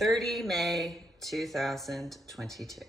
30 May 2022.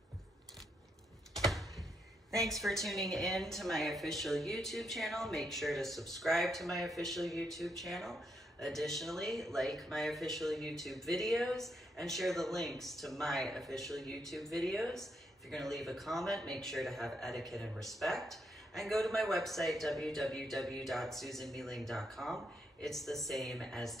Thanks for tuning in to my official YouTube channel. Make sure to subscribe to my official YouTube channel. Additionally, like my official YouTube videos and share the links to my official YouTube videos. If you're going to leave a comment, make sure to have etiquette and respect. And go to my website, www.susanmeeling.com. It's the same as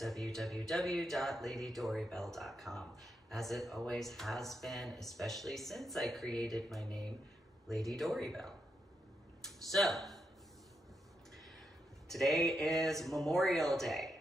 www.ladydoribelle.com, as it always has been, especially since I created my name, Lady Doribelle. So, today is Memorial Day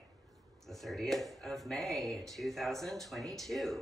the 30th of May, 2022.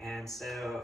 And so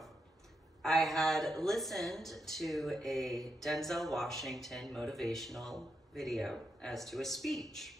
I had listened to a Denzel Washington motivational video as to a speech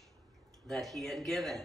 that he had given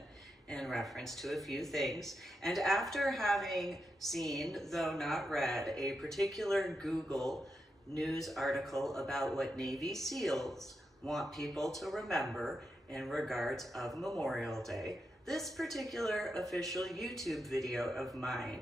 in reference to a few things. And after having seen, though not read, a particular Google news article about what Navy SEALs want people to remember in regards of Memorial Day, this particular official YouTube video of mine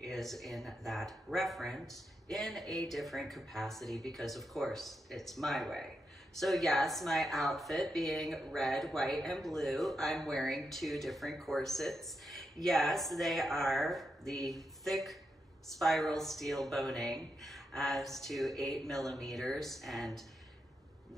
is in that reference in a different capacity because of course it's my way. So yes, my outfit being red, white, and blue, I'm wearing two different corsets. Yes, they are the thick spiral steel boning as to eight millimeters and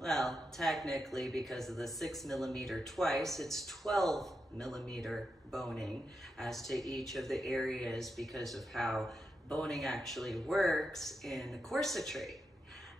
well, technically, because of the six millimeter twice, it's 12 millimeter boning as to each of the areas because of how boning actually works in the corsetry.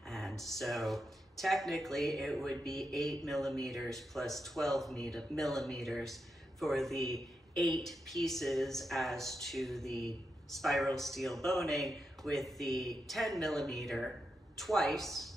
And so technically it would be eight millimeters plus 12 millimeters for the eight pieces as to the spiral steel boning with the 10 millimeter twice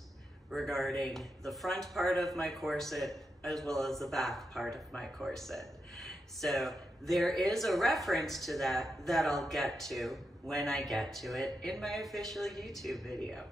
regarding the front part of my corset as well as the back part of my corset. So there is a reference to that that I'll get to when I get to it in my official YouTube video.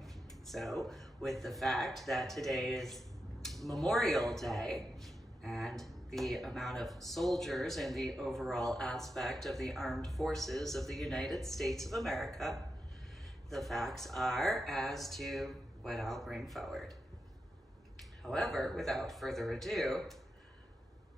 So with the fact that today is Memorial Day and the amount of soldiers and the overall aspect of the armed forces of the United States of America, the facts are as to what I'll bring forward. However, without further ado,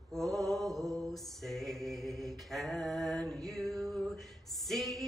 Oh, say, can you see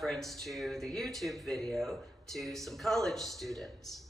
reference to the YouTube video to some college students.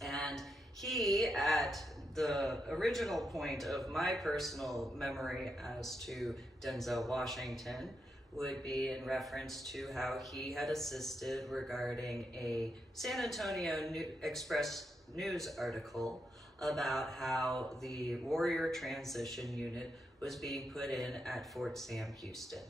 And he, at the original point of my personal memory as to Denzel Washington, would be in reference to how he had assisted regarding a San Antonio New Express news article about how the Warrior Transition Unit was being put in at Fort Sam Houston.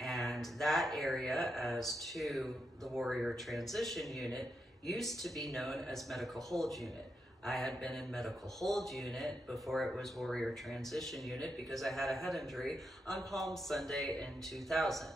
And that area, as to the Warrior Transition Unit, used to be known as Medical Hold Unit. I had been in Medical Hold Unit before it was Warrior Transition Unit because I had a head injury on Palm Sunday in 2000.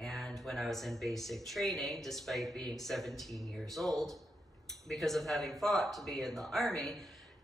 And when I was in basic training, despite being 17 years old, because of having fought to be in the Army,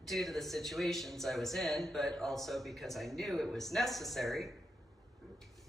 due to the situations I was in, but also because I knew it was necessary,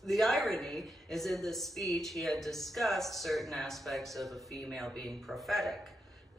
the irony is in this speech, he had discussed certain aspects of a female being prophetic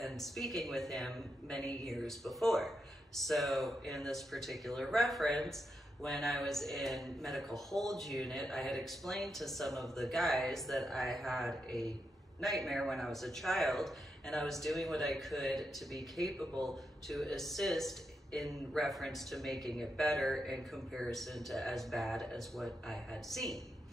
and speaking with him many years before. So in this particular reference, when I was in medical hold unit, I had explained to some of the guys that I had a nightmare when I was a child and I was doing what I could to be capable to assist in reference to making it better in comparison to as bad as what I had seen.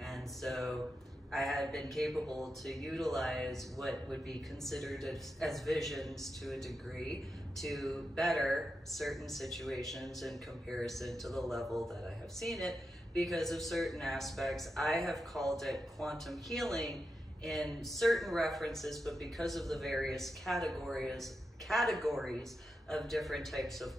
And so I had been capable to utilize what would be considered as, as visions to a degree to better certain situations in comparison to the level that I have seen it because of certain aspects. I have called it quantum healing in certain references, but because of the various categories, categories of different types of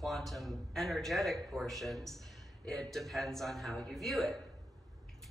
quantum energetic portions, it depends on how you view it.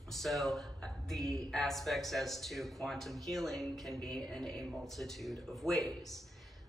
So uh, the aspects as to quantum healing can be in a multitude of ways.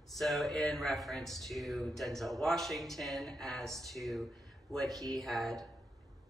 So in reference to Denzel Washington as to what he had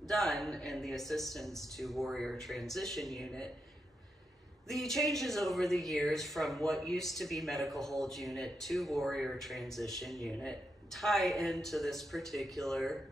done in the assistance to Warrior Transition Unit, the changes over the years from what used to be Medical Hold Unit to Warrior Transition Unit tie into this particular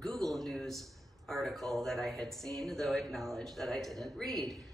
Google News article that I had seen, though acknowledge that I didn't read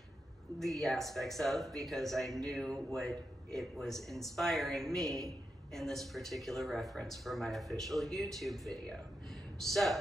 the aspects of because I knew what it was inspiring me in this particular reference for my official YouTube video. So,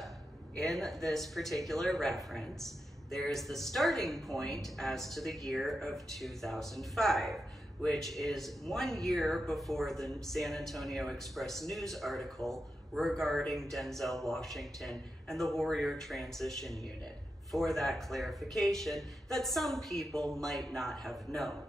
in this particular reference, there's the starting point as to the year of 2005, which is one year before the San Antonio Express News article regarding Denzel Washington and the Warrior Transition Unit for that clarification that some people might not have known.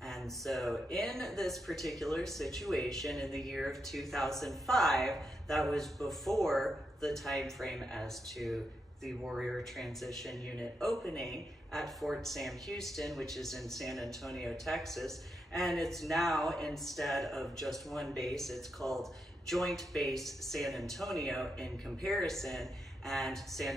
And so in this particular situation in the year of 2005, that was before the time frame as to the Warrior Transition Unit opening at Fort Sam Houston, which is in San Antonio, Texas. And it's now, instead of just one base, it's called Joint Base San Antonio in comparison. And San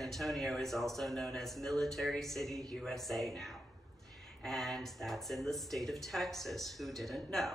Antonio is also known as Military City, USA now. And that's in the state of Texas, who didn't know.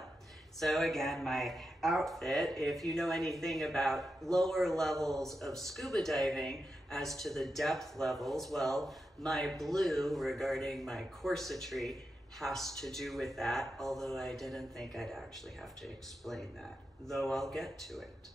So again, my outfit, if you know anything about lower levels of scuba diving, as to the depth levels, well, my blue regarding my corsetry has to do with that, although I didn't think I'd actually have to explain that, though I'll get to it.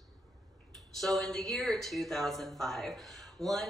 So in the year 2005, one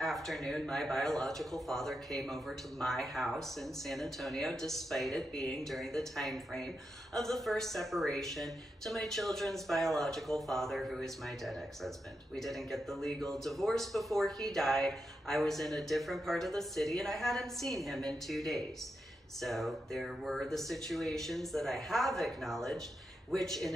afternoon, my biological father came over to my house in San Antonio, despite it being during the time frame of the first separation to my children's biological father, who is my dead ex-husband. We didn't get the legal divorce before he died. I was in a different part of the city and I hadn't seen him in two days. So there were the situations that I have acknowledged, which in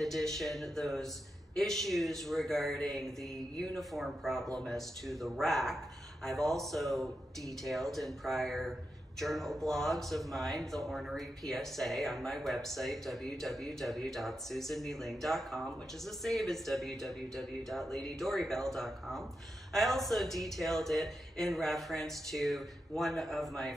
addition, those issues regarding the uniform problem as to the rack, I've also detailed in prior journal blogs of mine, the Ornery PSA, on my website, www.susanmeeling.com, which is the same as www.ladydoribelle.com. I also detailed it in reference to one of my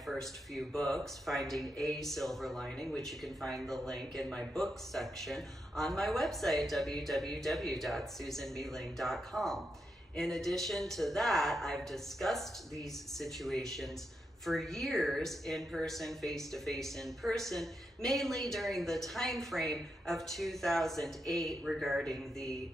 first few books, Finding a Silver Lining, which you can find the link in my books section on my website, www.susanmeeling.com. In addition to that, I've discussed these situations for years in person, face to face in person, mainly during the time frame of 2008 regarding the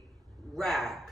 rack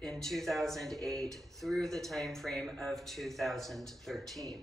in 2008 through the time frame of 2013.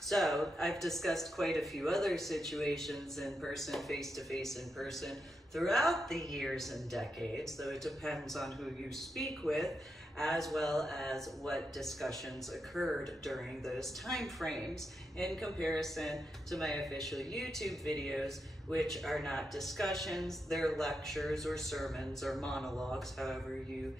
So I've discussed quite a few other situations in person, face to face in person throughout the years and decades, though it depends on who you speak with, as well as what discussions occurred during those time frames in comparison to my official YouTube videos, which are not discussions, they're lectures or sermons or monologues, however you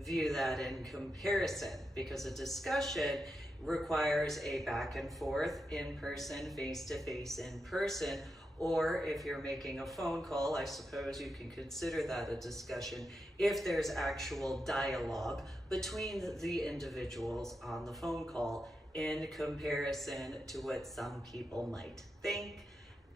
view that in comparison, because a discussion requires a back and forth in person, face to face in person, or if you're making a phone call, I suppose you can consider that a discussion if there's actual dialogue between the individuals on the phone call in comparison to what some people might think,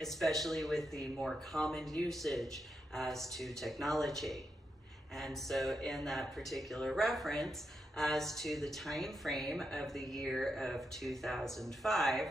especially with the more common usage as to technology. And so in that particular reference, as to the time frame of the year of 2005,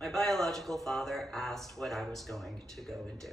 my biological father asked what I was going to go and do.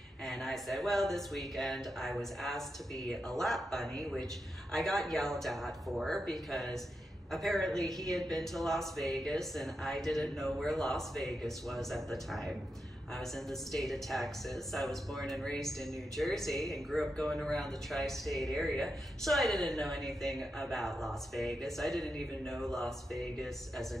And I said, well, this weekend I was asked to be a lap bunny, which I got yelled at for because apparently he had been to Las Vegas and I didn't know where Las Vegas was at the time. I was in the state of Texas. I was born and raised in New Jersey and grew up going around the tri-state area. So I didn't know anything about Las Vegas. I didn't even know Las Vegas as a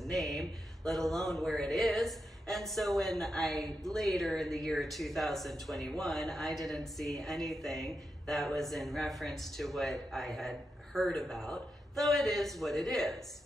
name, let alone where it is. And so when I, later in the year 2021, I didn't see anything that was in reference to what I had heard about, though it is what it is.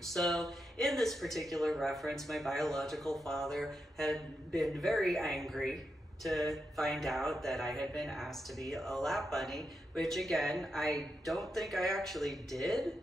So in this particular reference, my biological father had been very angry to find out that I had been asked to be a lap bunny, which again, I don't think I actually did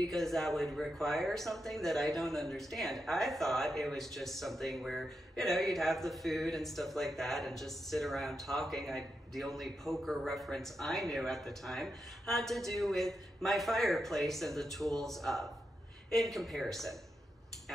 because that would require something that I don't understand. I thought it was just something where, you know, you'd have the food and stuff like that and just sit around talking. I, the only poker reference I knew at the time had to do with my fireplace and the tools of, in comparison.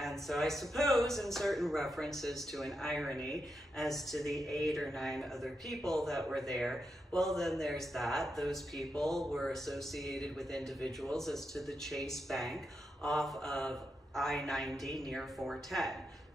And so I suppose in certain references to an irony as to the eight or nine other people that were there, well then there's that. Those people were associated with individuals as to the Chase Bank off of I-90 near 410,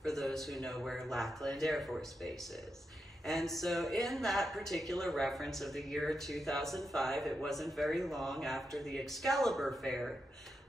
for those who know where Lackland Air Force Base is. And so in that particular reference of the year 2005, it wasn't very long after the Excalibur Fair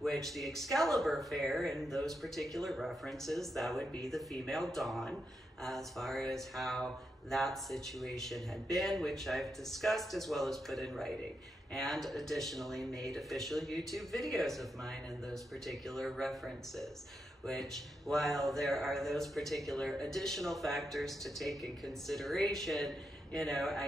which the Excalibur Fair in those particular references, that would be the female Dawn, uh, as far as how that situation had been, which I've discussed as well as put in writing, and additionally made official YouTube videos of mine in those particular references, which while there are those particular additional factors to take in consideration, you know, I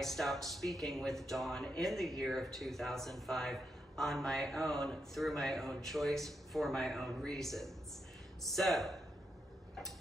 stopped speaking with Dawn in the year of 2005 on my own, through my own choice, for my own reasons. So,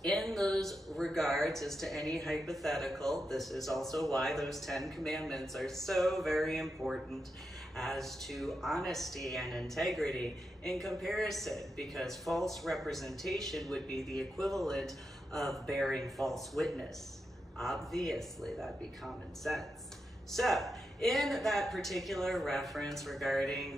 in those regards, as to any hypothetical, this is also why those Ten Commandments are so very important as to honesty and integrity in comparison, because false representation would be the equivalent of bearing false witness. Obviously, that'd be common sense. So, in that particular reference regarding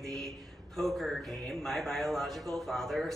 the poker game, my biological father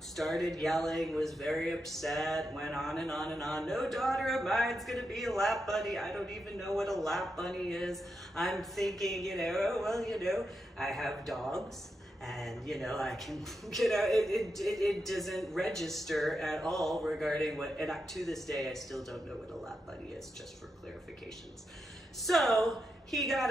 started yelling, was very upset, went on and on and on. No daughter of mine's gonna be a lap bunny. I don't even know what a lap bunny is. I'm thinking, you know, oh, well, you know, I have dogs and, you know, I can, you know, it, it, it, doesn't register at all regarding what, and to this day, I still don't know what a lap bunny is, just for clarifications. So he got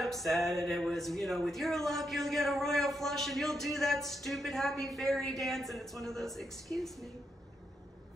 upset and it was, you know, with your luck, you'll get a royal flush and you'll do that stupid happy fairy dance. And it's one of those, excuse me,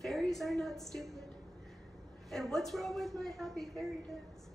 fairies are not stupid. And what's wrong with my happy fairy dance?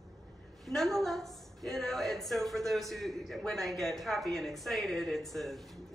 Nonetheless, you know, and so for those who, when I get happy and excited, it's a,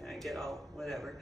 I get all whatever.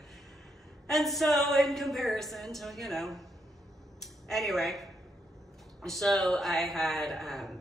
And so in comparison to, you know, anyway, so I had, um,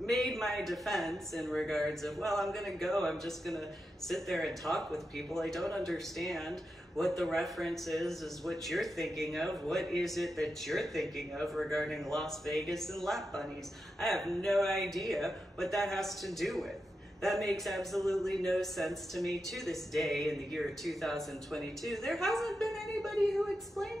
made my defense in regards of, well, I'm to go, I'm just to sit there and talk with people. I don't understand what the reference is, is what you're thinking of. What is it that you're thinking of regarding Las Vegas and lap bunnies? I have no idea what that has to do with. That makes absolutely no sense to me to this day in the year 2022. There hasn't been anybody who explained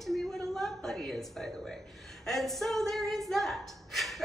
to me what a lap bunny is, by the way. And so there is that.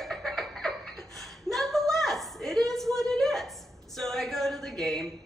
Nonetheless, it is what it is. So I go to the game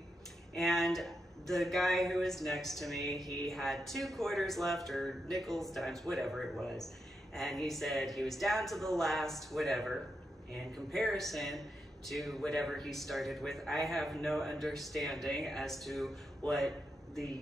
and the guy who was next to me, he had two quarters left or nickels, dimes, whatever it was. And he said he was down to the last whatever in comparison to whatever he started with. I have no understanding as to what the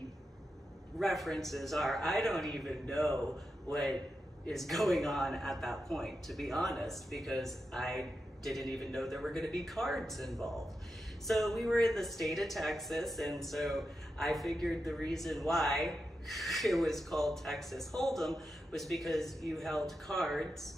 references are. I don't even know what is going on at that point, to be honest, because I didn't even know there were going to be cards involved. So we were in the state of Texas, and so I figured the reason why it was called Texas Hold'em was because you held cards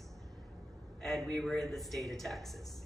and we were in the state of Texas.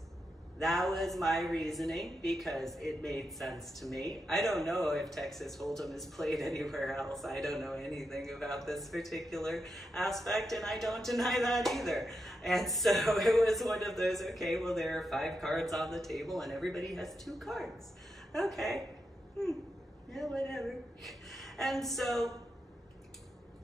That was my reasoning because it made sense to me. I don't know if Texas Hold'em is played anywhere else. I don't know anything about this particular aspect, and I don't deny that either. And so it was one of those, okay, well, there are five cards on the table, and everybody has two cards. Okay, hmm, yeah, whatever. And so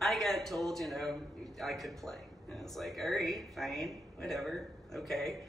I got told, you know, I could play. And I was like, all right, fine, whatever, okay.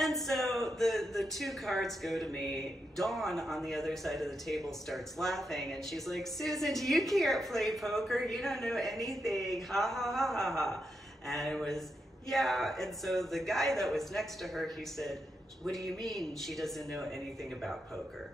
And so the, the two cards go to me. Dawn on the other side of the table starts laughing and she's like, Susan, you can't play poker. You don't know anything. Ha ha ha ha ha. And it was, yeah. And so the guy that was next to her, he said, what do you mean she doesn't know anything about poker?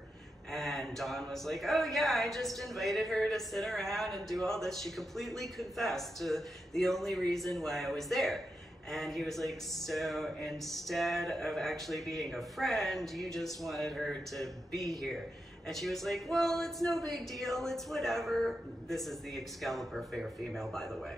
And Dawn was like, oh yeah, I just invited her to sit around and do all this. She completely confessed to the only reason why I was there. And he was like, so instead of actually being a friend, you just wanted her to be here. And she was like, well, it's no big deal. It's whatever. This is the Excalibur fair female, by the way.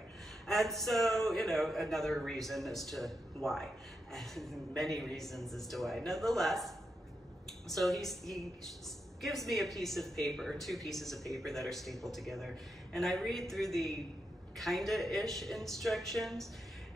And so, you know, another reason as to why. And many reasons as to why. Nonetheless, so he's, he gives me a piece of paper, two pieces of paper that are stapled together. And I read through the kinda-ish instructions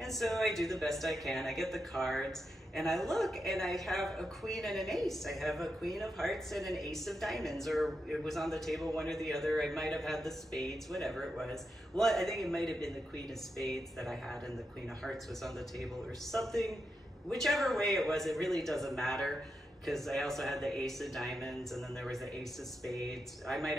and so I do the best I can. I get the cards and I look and I have a queen and an ace. I have a queen of hearts and an ace of diamonds, or it was on the table, one or the other. I might have had the spades, whatever it was. What I think it might have been the queen of spades that I had and the queen of hearts was on the table or something. Whichever way it was, it really doesn't matter because I also had the ace of diamonds and then there was the ace of spades. I might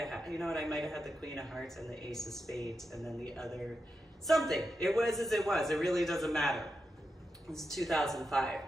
have you know what, I might have had the queen of hearts and the ace of spades and then the other Something. It was as it was. It really doesn't matter. It's 2005.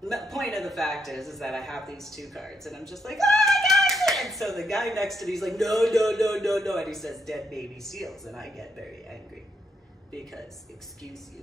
The point of the fact is, is that I have these two cards, and I'm just like, oh, I got it! And so the guy next to me is like, no, no, no, no, no, and he says, dead baby seals, and I get very angry because, excuse you,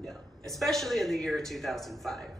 no, especially in the year 2005.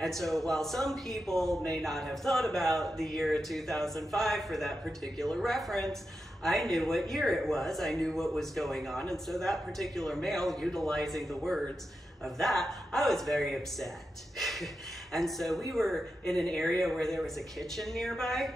And so while some people may not have thought about the year 2005 for that particular reference, I knew what year it was, I knew what was going on, and so that particular male utilizing the words of that, I was very upset. and so we were in an area where there was a kitchen nearby,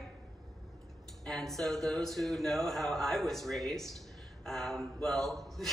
and so those who know how I was raised, um, well,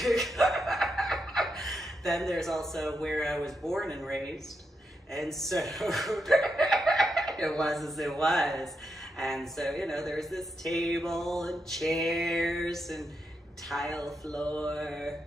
then there's also where I was born and raised, and so it was as it was. And so, you know, there's this table and chairs and tile floor,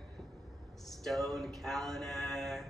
stone counter.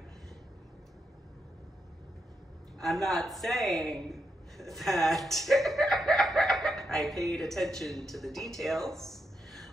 I'm not saying that I paid attention to the details.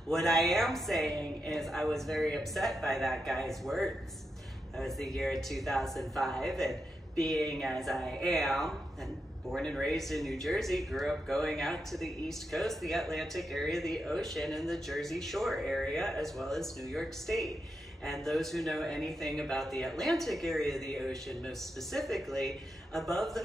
What I am saying is I was very upset by that guy's words. That was the year 2005 and being as I am and Born and raised in New Jersey, grew up going out to the East Coast, the Atlantic area, the ocean, and the Jersey Shore area, as well as New York State. And those who know anything about the Atlantic area of the ocean, most specifically, above the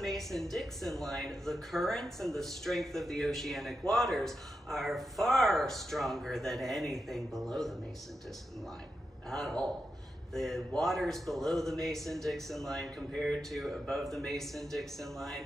Mason-Dixon line, the currents and the strength of the oceanic waters are far stronger than anything below the Mason-Dixon line at all. The waters below the Mason-Dixon line compared to above the Mason-Dixon line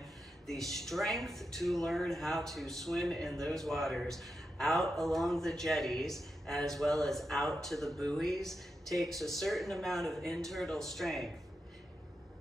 the strength to learn how to swim in those waters out along the jetties as well as out to the buoys takes a certain amount of internal strength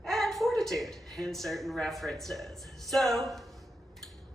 and fortitude in certain references. So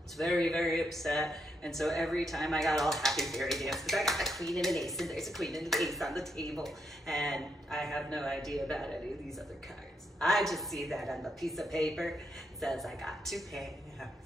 it's very, very upset. And so every time I got all happy fairy dance, because I got the queen and an ace, and there's a queen and an ace on the table, and I have no idea about any of these other cards. I just see that on the piece of paper. Says I got two pairs.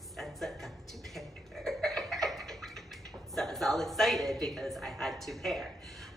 Says I got two pairs. so I was all excited because I had two pair.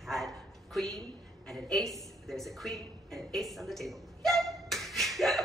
I had queen and an ace. There's a queen and an ace on the table. Yay!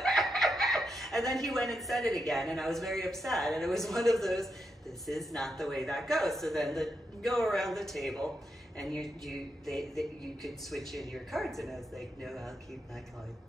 and then he went and said it again, and I was very upset. And it was one of those, this is not the way that goes. So then the go around the table, and you you they, they you could switch in your cards, and I was like, no, I'll keep my cards.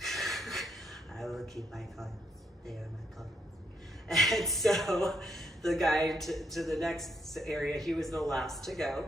I will keep my cards. They are my cards. And so the guy to, to the next area, he was the last to go.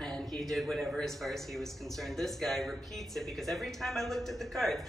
And he did whatever as far as he was concerned. This guy repeats it because every time I looked at the cards,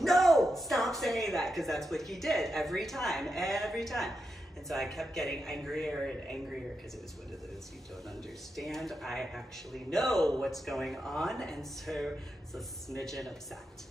no, stop saying that because that's what he did every time, every time. And so I kept getting angrier and angrier because it was one of those you don't understand. I actually know what's going on, and so it's a smidgen upset.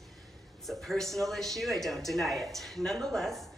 It's a personal issue, I don't deny it. Nonetheless,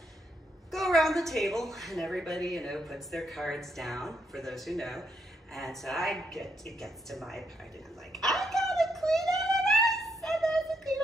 go around the table and everybody, you know, puts their cards down for those who know. And so I get, it gets to my part and I'm like, I got a queen a queen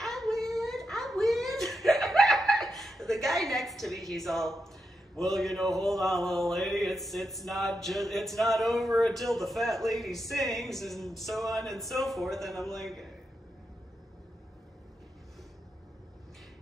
I win, I win. the guy next to me, he's all, well, you know, hold on, little lady. It's it's not just it's not over until the fat lady sings, and so on and so forth. And I'm like,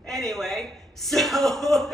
anyway, so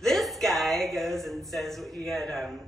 this guy goes and says you get um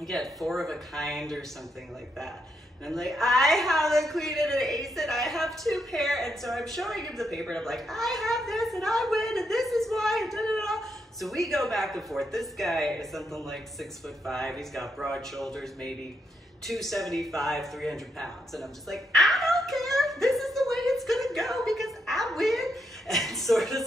you get four of a kind or something like that. And I'm like, I have a queen and an ace, and I have two pair. And so I'm showing him the paper, and I'm like, I have this, and I win, and this is why, and da da da. So we go back and forth. This guy is something like six foot five. He's got broad shoulders, maybe 275, 300 pounds. And I'm just like, I don't care. This is the way it's gonna go because I win, and sort of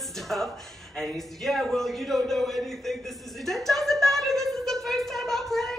stuff. And he's, yeah, well, you don't know anything. This is, it doesn't matter. This is the first time I play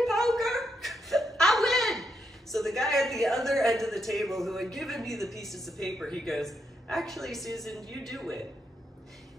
poker. I win. So the guy at the other end of the table who had given me the pieces of paper, he goes, actually, Susan, you do win.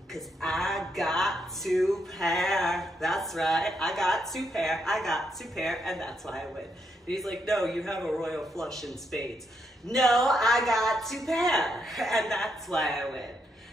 Cause I got two pair. That's right. I got two pair. I got two pair, and that's why I win. And he's like, no, you have a royal flush in spades. No, I got two pair, and that's why I win.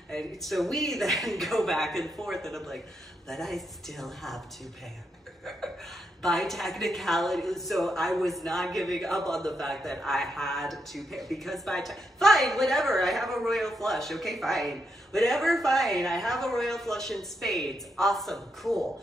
And so we then go back and forth, and I'm like, but I still have two pair. by technicality, so I was not giving up on the fact that I had to pair because by, fine, whatever, I have a royal flush, okay, fine. Whatever, fine, I have a royal flush in spades, awesome, cool.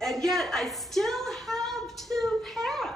And yet, I still have two pair.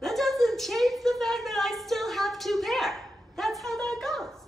That doesn't change the fact that I still have two pair. That's how that goes.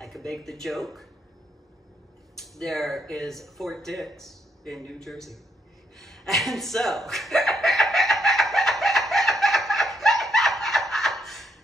I could make the joke. There is Fort Dix in New Jersey. And so,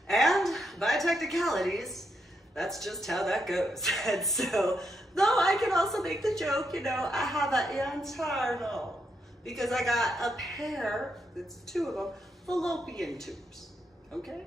and by technicalities, that's just how that goes. And so, though I can also make the joke, you know, I have an internal, because I got a pair, it's two of them, fallopian tubes, okay?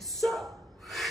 So,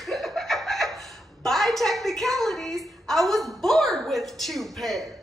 by technicalities, I was born with two pair.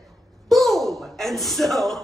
Boom! And so,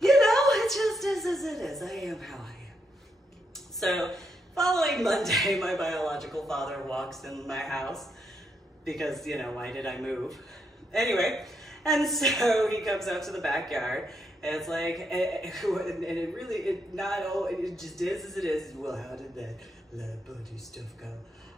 you know, it just is as it is. I am how I am. So, following Monday, my biological father walks in my house because, you know, why did I move? Anyway, and so he comes out to the backyard and it's like, and it really, it not, all, it just is as it is. Well, how did that little bunny stuff go?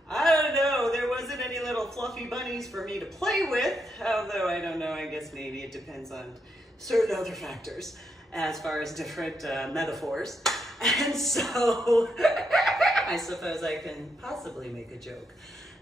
I don't know. There wasn't any little fluffy bunnies for me to play with, although I don't know. I guess maybe it depends on certain other factors as far as different uh, metaphors. And so I suppose I can possibly make a joke.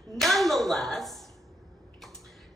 Nonetheless,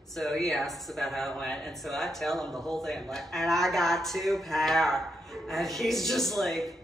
so he asks about how it went, and so I tell him the whole thing. I'm like, and I got two pair. And he's just like,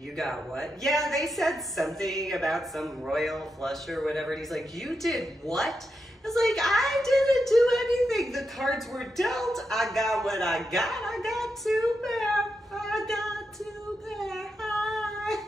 you got what? Yeah, they said something about some royal flush or whatever. And he's like, you did what? It's like, I didn't do anything. The cards were dealt. I got what I got. I got two pair. I got two pair.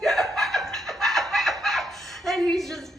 And he's just,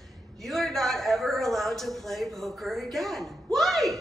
you are not ever allowed to play poker again. Why?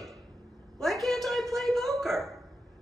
Why can't I play poker?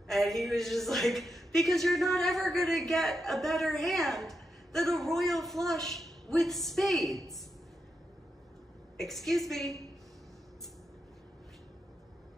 And he was just like, because you're not ever to get a better hand than a royal flush with spades. Excuse me.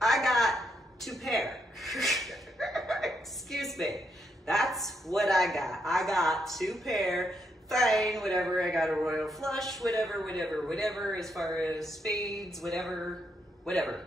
I got two pair. Excuse me. That's what I got. I got two pair. Fine, whatever. I got a royal flush, whatever, whatever, whatever. As far as spades, whatever, whatever.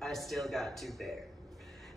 I still got two pair.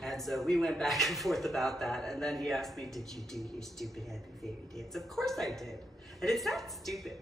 And so we went back and forth about that. And then he asked me, Did you do your stupid happy fairy dance? Of course I did. And it's not stupid,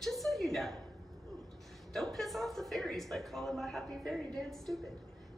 just so you know. Don't piss off the fairies by calling my happy fairy dance stupid.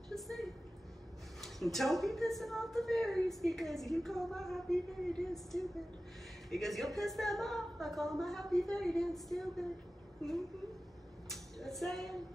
Just saying. Don't be pissing off the fairies because you call my happy fairy dance stupid. Because you'll piss them off by calling my happy fairy dance stupid. Mm-hmm. Just saying.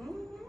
Mm-hmm.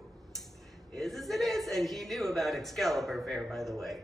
Is as it is. And he knew about Excalibur Fair, by the way.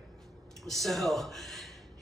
So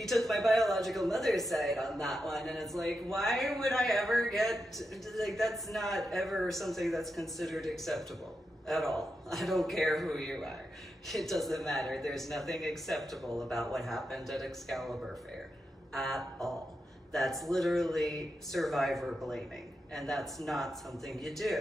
he took my biological mother's side on that one and it's like why would i ever get like that's not ever something that's considered acceptable at all i don't care who you are it doesn't matter there's nothing acceptable about what happened at excalibur fair at all that's literally survivor blaming and that's not something you do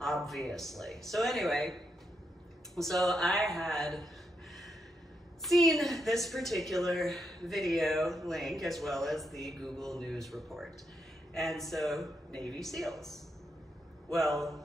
obviously so anyway so i had seen this particular video link as well as the Google News report. And so, Navy SEALs. Well,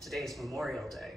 today's Memorial Day.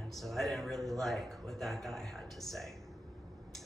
And so I didn't really like what that guy had to say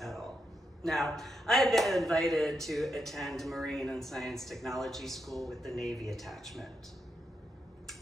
at all. Now, I had been invited to attend Marine and Science Technology School with the Navy attachment.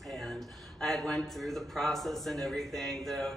And I had went through the process and everything, though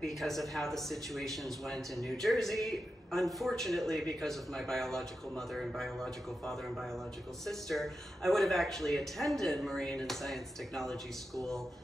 because of how the situations went in New Jersey, unfortunately, because of my biological mother and biological father and biological sister, I would have actually attended Marine and Science Technology School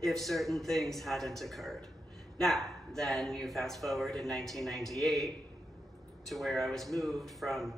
if certain things hadn't occurred. Now, then you fast forward in 1998 to where I was moved from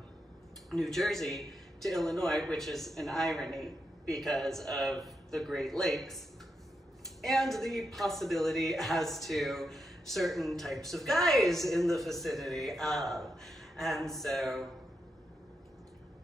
New Jersey to Illinois, which is an irony because of the Great Lakes and the possibility as to certain types of guys in the vicinity of. And so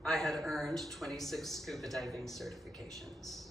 I had earned 26 scuba diving certifications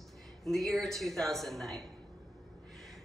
in the year 2009.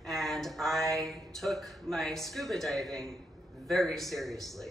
And I took my scuba diving very seriously.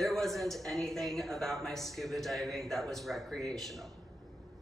There wasn't anything about my scuba diving that was recreational.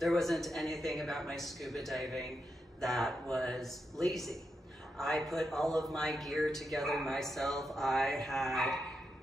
There wasn't anything about my scuba diving that was lazy. I put all of my gear together myself. I had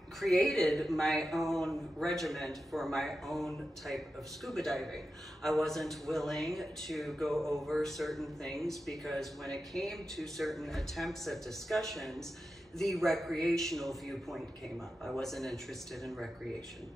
created my own regiment for my own type of scuba diving. I wasn't willing to go over certain things because when it came to certain attempts at discussions, the recreational viewpoint came up. I wasn't interested in recreation.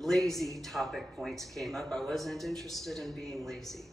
Lazy topic points came up. I wasn't interested in being lazy.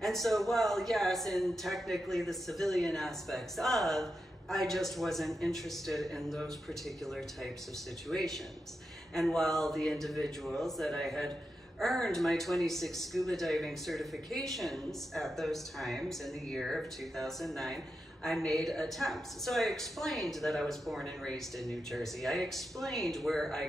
And so while yes, in technically the civilian aspects of, I just wasn't interested in those particular types of situations. And while the individuals that I had earned my 26 scuba diving certifications at those times in the year of 2009, I made attempts. So I explained that I was born and raised in New Jersey. I explained where I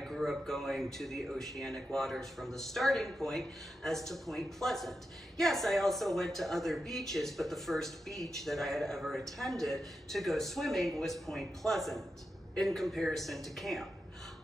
grew up going to the oceanic waters from the starting point as to Point Pleasant. Yes, I also went to other beaches, but the first beach that I had ever attended to go swimming was Point Pleasant in comparison to camp.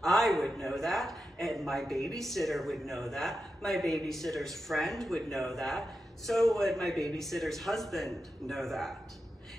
I would know that, and my babysitter would know that. My babysitter's friend would know that. So would my babysitter's husband know that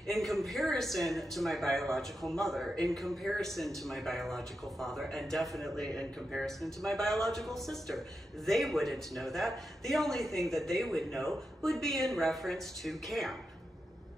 in comparison to my biological mother, in comparison to my biological father, and definitely in comparison to my biological sister. They wouldn't know that. The only thing that they would know would be in reference to camp.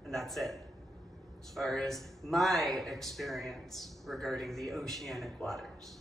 And that's it. As far as my experience regarding the oceanic waters.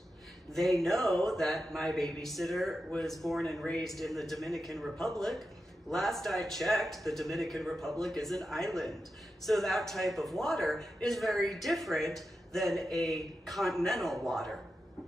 They know that my babysitter was born and raised in the Dominican Republic last I checked, the Dominican Republic is an island. So that type of water is very different than a continental water.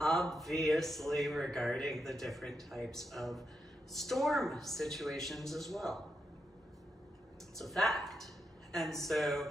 Obviously regarding the different types of storm situations as well. It's a fact. And so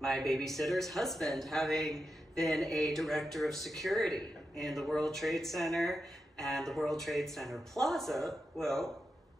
my babysitter's husband, having been a director of security in the World Trade Center and the World Trade Center Plaza, well,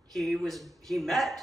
he was he met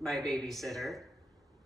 my babysitter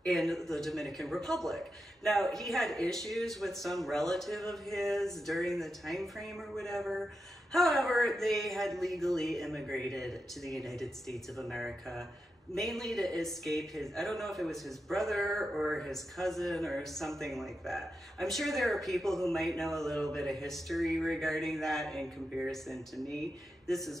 in the Dominican Republic. Now, he had issues with some relative of his during the time frame or whatever. However, they had legally immigrated to the United States of America mainly to escape his, I don't know if it was his brother or his cousin or something like that. I'm sure there are people who might know a little bit of history regarding that in comparison to me. This is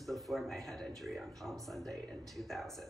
before my head injury on Palm Sunday in 2000.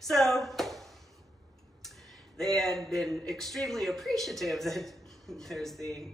So they had been extremely appreciative that there's the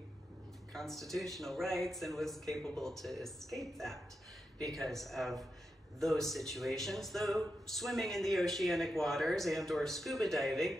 constitutional rights and was capable to escape that because of those situations, though swimming in the oceanic waters and or scuba diving,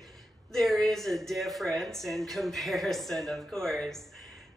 there is a difference in comparison, of course,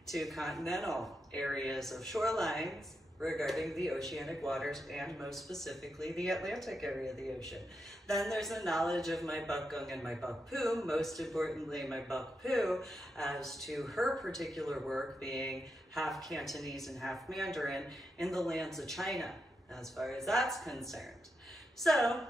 to continental areas of shorelines regarding the oceanic waters and most specifically the Atlantic area of the ocean. Then there's a knowledge of my Bukgung and my Bukpu, most importantly my Bukpu, as to her particular work being half Cantonese and half Mandarin in the lands of China as far as that's concerned. So,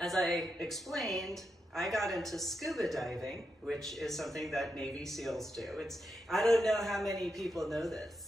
as I explained, I got into scuba diving, which is something that Navy SEALs do. It's I don't know how many people know this.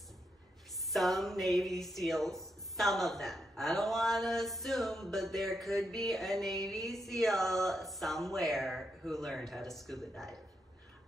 Some Navy SEALs, some of them. I don't want to assume, but there could be a Navy SEAL somewhere who learned how to scuba dive.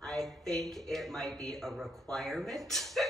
I think it might be a requirement.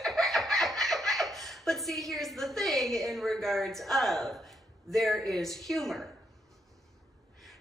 But see, here's the thing in regards of, there is humor.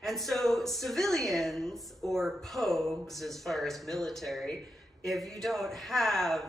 And so civilians or pogues, as far as military, if you don't have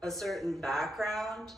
a certain background,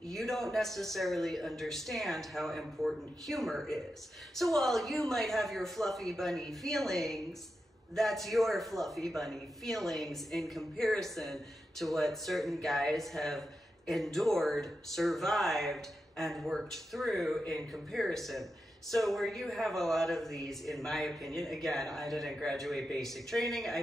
you don't necessarily understand how important humor is. So while you might have your fluffy bunny feelings, that's your fluffy bunny feelings in comparison to what certain guys have endured, survived, and worked through in comparison. So where you have a lot of these, in my opinion, again, I didn't graduate basic training, I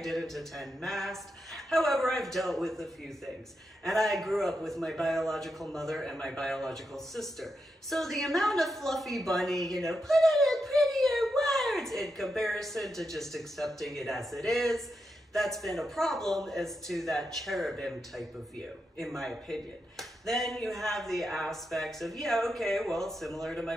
didn't attend MAST, however, I've dealt with a few things. And I grew up with my biological mother and my biological sister. So the amount of fluffy bunny, you know, put it in prettier words in comparison to just accepting it as it is, that's been a problem as to that cherubim type of view, in my opinion. Then you have the aspects of, yeah, okay, well, similar to my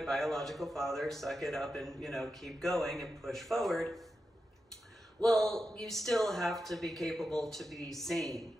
biological father, suck it up and, you know, keep going and push forward. Well, you still have to be capable to be sane.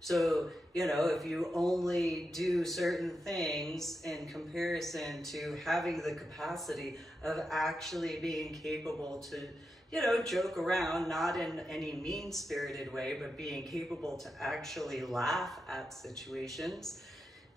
So, you know, if you only do certain things in comparison to having the capacity of actually being capable to you know, joke around, not in any mean spirited way, but being capable to actually laugh at situations,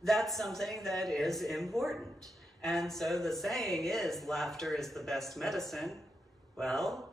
that's something that is important. And so the saying is, laughter is the best medicine. Well,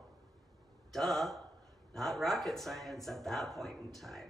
duh, not rocket science at that point in time.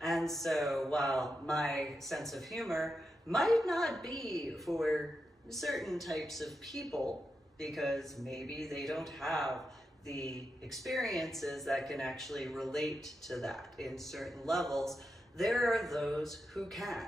And so while my sense of humor might not be for certain types of people, because maybe they don't have the experiences that can actually relate to that in certain levels, there are those who can.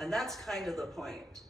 And that's kind of the point.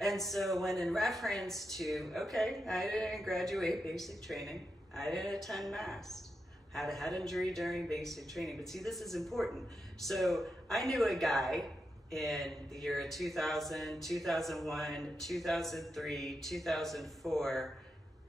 And so when in reference to, okay, I didn't graduate basic training, I didn't attend MAST, had a head injury during basic training, but see, this is important. So I knew a guy in the year 2000, 2001, 2003, 2004,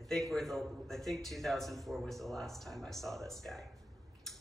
think we're the, I think 2004 was the last time I saw this guy.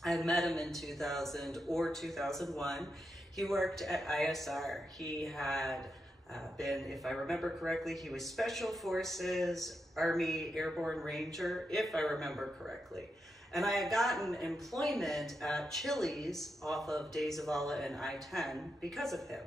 I met him in 2000 or 2001. He worked at ISR. He had uh, been, if I remember correctly, he was Special Forces Army Airborne Ranger, if I remember correctly. And I had gotten employment at Chili's off of De Zavala and I-10 because of him.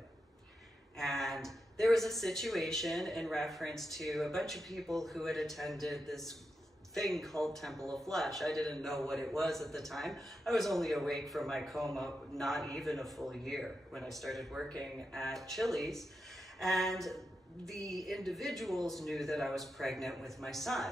And there was a situation in reference to a bunch of people who had attended this thing called Temple of Flesh. I didn't know what it was at the time. I was only awake from my coma not even a full year when I started working at Chili's. And the individuals knew that I was pregnant with my son.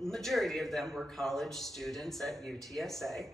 Majority of them were college students at UTSA.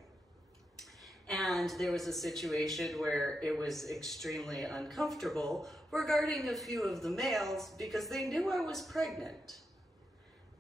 And there was a situation where it was extremely uncomfortable regarding a few of the males because they knew I was pregnant.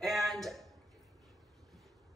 And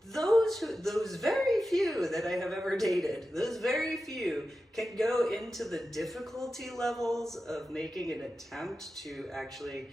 those who, those very few that I have ever dated, those very few can go into the difficulty levels of making an attempt to actually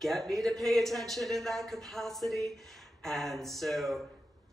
get me to pay attention in that capacity. And so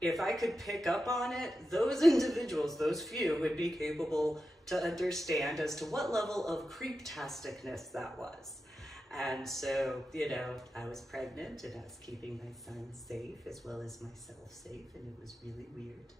if I could pick up on it, those individuals, those few, would be capable to understand as to what level of creeptasticness that was. And so, you know, I was pregnant and I was keeping my son safe as well as myself safe, and it was really weird.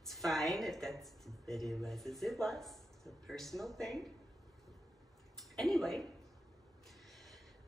It's fine if that's that it was as it was. It's a personal thing. Anyway,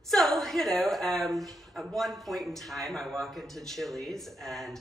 so, you know, um, at one point in time, I walk into Chili's and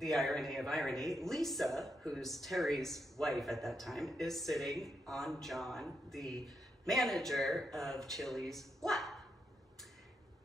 the irony of irony, Lisa, who's Terry's wife at that time, is sitting on John, the manager of Chili's lap.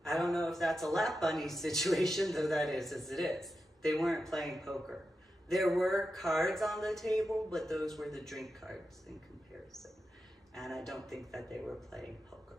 I don't know if that's a lap bunny situation, though that is as it is. They weren't playing poker. There were cards on the table, but those were the drink cards in comparison. And I don't think that they were playing poker.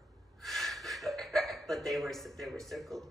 but they were they were circled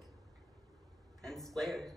and squared.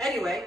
Anyway,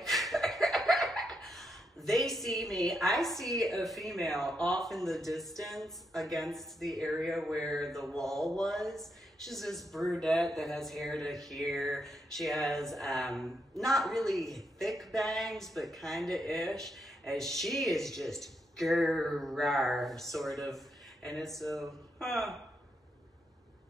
they see me. I see a female off in the distance against the area where the wall was. She's this brunette that has hair to here. She has um, not really thick bangs, but kind of ish. And she is just grrr, sort of. And it's so, huh,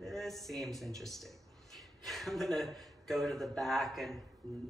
this seems interesting. I'm gonna go to the back and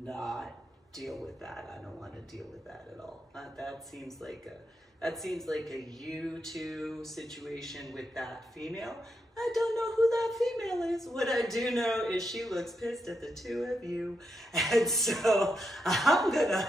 not deal with that. I don't want to deal with that at all. Uh, that seems like a that seems like a you two situation with that female. I don't know who that female is. What I do know is she looks pissed at the two of you. And so I'm gonna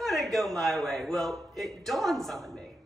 I'm gonna go my way. Well, it dawns on me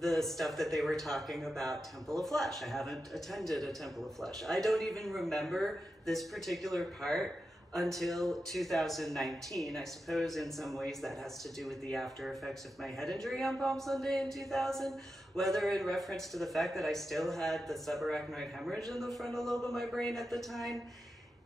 the stuff that they were talking about Temple of Flesh. I haven't attended a Temple of Flesh. I don't even remember this particular part until 2019. I suppose in some ways that has to do with the after effects of my head injury on Palm Sunday in 2000, whether in reference to the fact that I still had the subarachnoid hemorrhage in the frontal lobe of my brain at the time,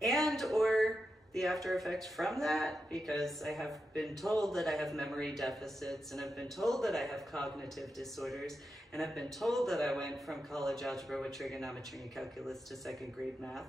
and or the after effects from that because I have been told that I have memory deficits and I've been told that I have cognitive disorders and I've been told that I went from college algebra with trigonometry and calculus to second grade math.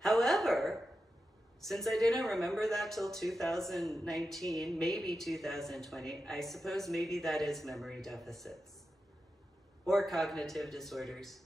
However, since I didn't remember that till 2019, maybe 2020, I suppose maybe that is memory deficits or cognitive disorders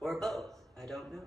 or both. I don't know.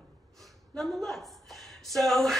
Nonetheless, so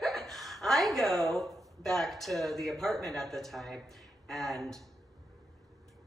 I go back to the apartment at the time and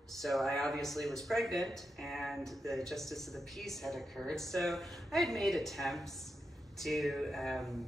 so I obviously was pregnant and the justice of the peace had occurred. So I had made attempts to um,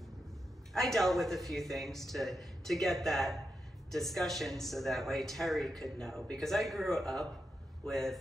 I dealt with a few things to, to get that discussion so that way Terry could know because I grew up with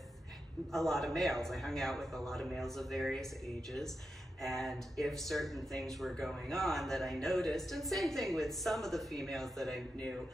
a lot of males. I hung out with a lot of males of various ages. And if certain things were going on that I noticed, and same thing with some of the females that I knew,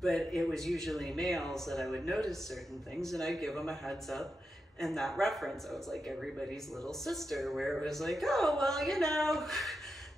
but it was usually males that I would notice certain things and I'd give them a heads up. And that reference, I was like everybody's little sister, where it was like, oh, well, you know,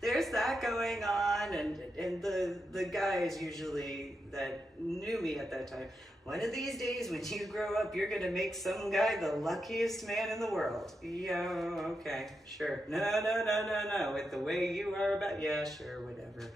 there's that going on and and the the guys usually that knew me at that time one of these days when you grow up you're gonna make some guy the luckiest man in the world. Yeah okay sure. No no no no no with the way you are about yeah sure whatever.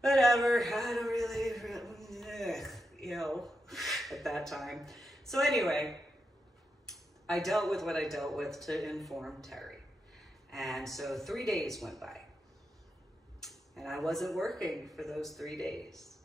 Whatever i don't really you know at that time. So anyway i dealt with what i dealt with to inform terry. And so three days went by and I wasn't working for those three days.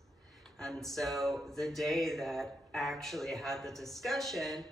And so the day that actually had the discussion,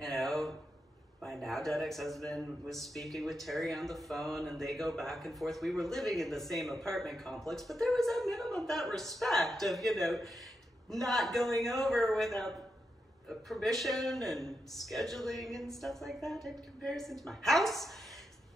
you know, my now dead ex-husband was speaking with Terry on the phone and they go back and forth. We were living in the same apartment complex, but there was a minimum of that respect of, you know, not going over without permission and scheduling and stuff like that in comparison to my house.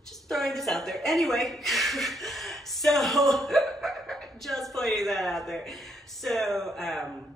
Just throwing this out there. Anyway, so just pointing that out there. So um,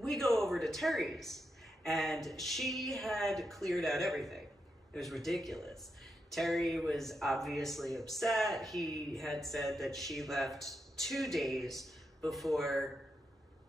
we go over to Terry's and she had cleared out everything. It was ridiculous. Terry was obviously upset. He had said that she left two days before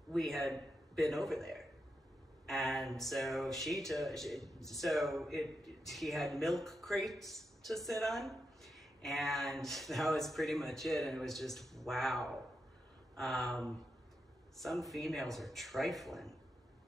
we had been over there. And so she took, so it, he had milk crates to sit on. And that was pretty much it. And it was just, wow. Um, some females are trifling.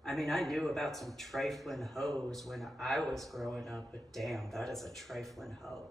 I mean, I knew about some trifling hoes when I was growing up, but damn, that is a trifling hoe.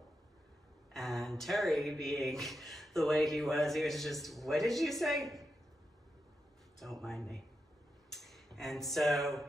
And Terry, being the way he was, he was just, what did you say? Don't mind me. And so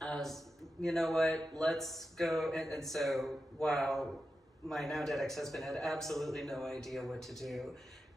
I was, you know what, let's go. And, and so while my now dead ex-husband had absolutely no idea what to do,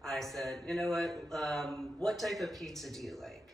I said, you know what, um, what type of pizza do you like?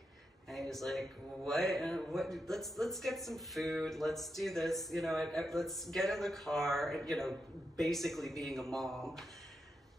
And he was like, "What? Uh, what? Let's let's get some food. Let's do this. You know, let's get in the car. You know, basically being a mom.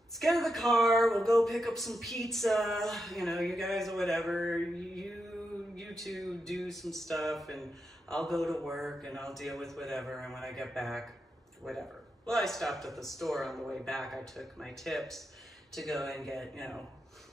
Let's get in the car. We'll go pick up some pizza. You know, you guys or whatever. You you two do some stuff, and I'll go to work and I'll deal with whatever. And when I get back, whatever. Well, I stopped at the store on the way back. I took my tips to go and get you know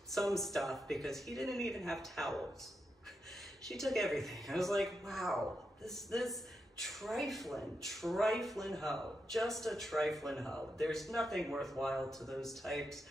some stuff because he didn't even have towels she took everything. I was like, wow, this, this trifling, trifling hoe, just a trifling hoe. There's nothing worthwhile to those types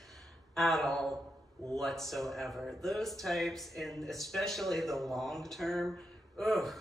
at all whatsoever. Those types, and especially the long term, ugh,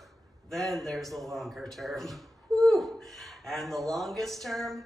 then there's the longer term. Whew. And the longest term,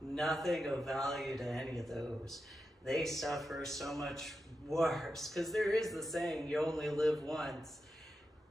nothing of value to any of those. They suffer so much worse because there is the saying you only live once.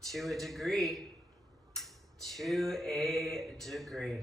To a degree. To a degree.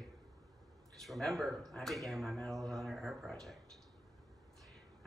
Because remember i began my medal of honor art project.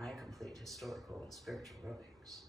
I complete historical and spiritual rubbings.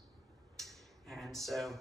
And so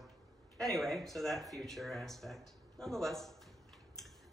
anyway so that future aspect nonetheless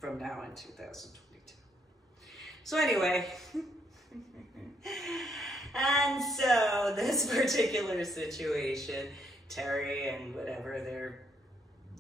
from now in 2022 so anyway And so this particular situation, Terry and whatever they're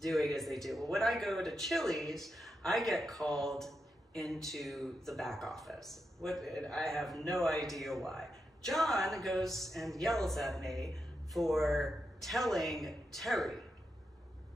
doing as they do. Well, when I go to Chili's, I get called into the back office. I have no idea why. John goes and yells at me for telling Terry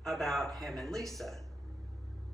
about him and Lisa.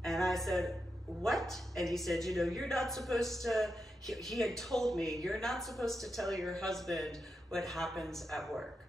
And I said, what? And he said, you know, you're not supposed to he, he had told me, You're not supposed to tell your husband what happens at work.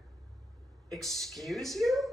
Excuse you?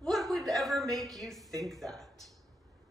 What would ever make you think that?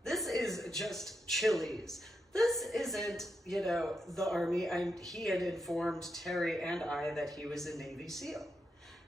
This is just Chili's. This isn't, you know, the Army. And he had informed Terry and I that he was a Navy SEAL.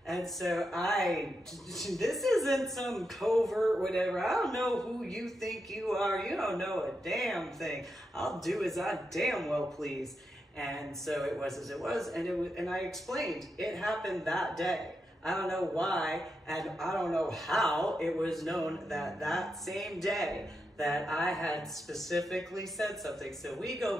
And so I, this isn't some covert whatever. I don't know who you think you are. You don't know a damn thing. I'll do as I damn well please. And so it was as it was. And it was, and I explained it happened that day. I don't know why, and I don't know how it was known that that same day that I had specifically said something. So we go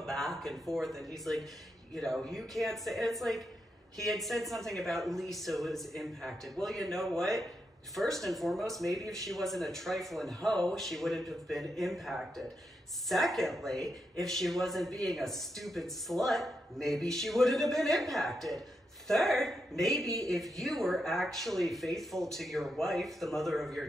back and forth, and he's like, you know, you can't say, it's like, he had said something about Lisa was impacted. Well, you know what? First and foremost, maybe if she wasn't a trifling hoe, she wouldn't have been impacted. Secondly, if she wasn't being a stupid slut, maybe she wouldn't have been impacted. Third, maybe if you were actually faithful to your wife, the mother of your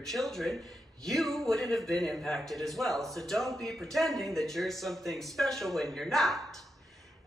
children, you wouldn't have been impacted as well. So don't be pretending that you're something special when you're not.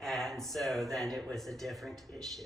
And so then it was a different issue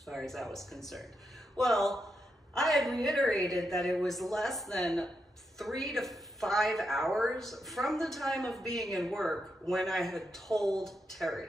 as far as that was concerned. Well, I had reiterated that it was less than three to five hours from the time of being in work when I had told Terry.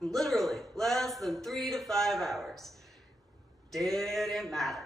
Literally, less than three to five hours. Didn't matter.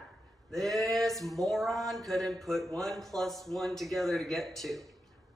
This moron couldn't put one plus one together to get two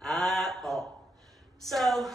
at all. So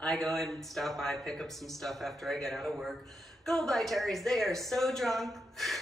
I go and stop by, pick up some stuff after I get out of work. Go by Terry's. They are so drunk.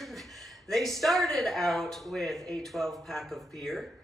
they started out with a 12 pack of beer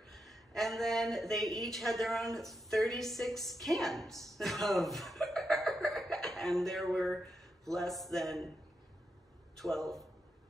and then they each had their own 36 cans of, and there were less than 12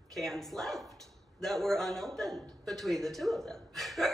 cans left that were unopened between the two of them.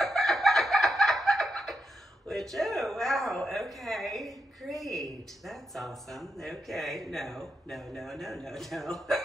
Which, oh, wow, okay, great, that's awesome. Okay, no, no, no, no, no, no.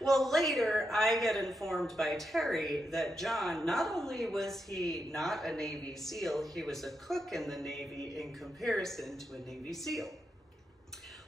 well, later I get informed by Terry that John, not only was he not a Navy SEAL, he was a cook in the Navy in comparison to a Navy SEAL.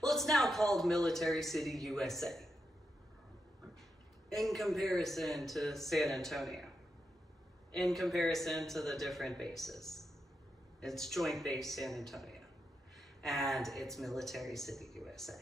Well, it's now called Military City, USA in comparison to San Antonio, in comparison to the different bases. It's Joint Base San Antonio, and it's Military City, USA.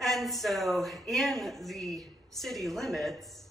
And so in the city limits,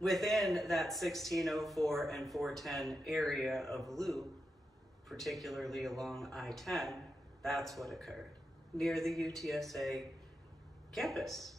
within that 1604 and 410 area of loop, particularly along I-10, that's what occurred, near the UTSA campus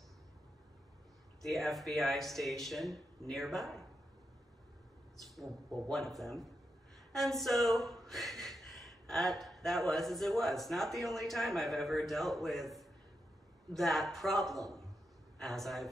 the FBI station nearby. Well, one of them. And so that, that was as it was. Not the only time I've ever dealt with that problem. As I've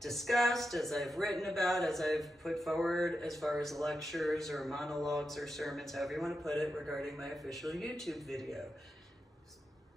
discussed, as I've written about, as I've put forward as far as lectures or monologues or sermons, however you want to put it, regarding my official YouTube video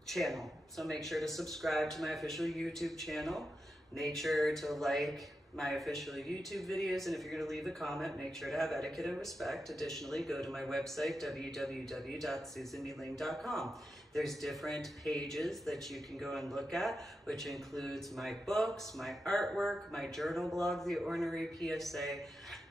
channel. So make sure to subscribe to my official YouTube channel. Make sure to like my official YouTube videos, and if you're going to leave a comment, make sure to have etiquette and respect. Additionally, go to my website, www.susanmeeling.com. There's different pages that you can go and look at, which includes my books, my artwork, my journal blog, The Ornery PSA,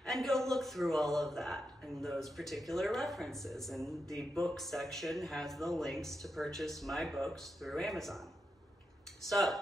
and go look through all of that and those particular references. And the book section has the links to purchase my books through Amazon. So,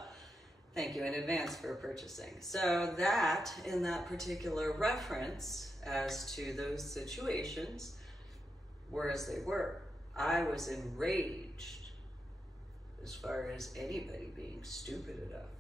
Thank you in advance for purchasing. So that, in that particular reference as to those situations, were as they were. I was enraged as far as anybody being stupid enough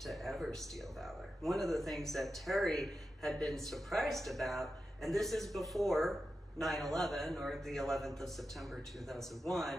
to ever steal valor. One of the things that Terry had been surprised about, and this is before 9-11 or the 11th of September 2001,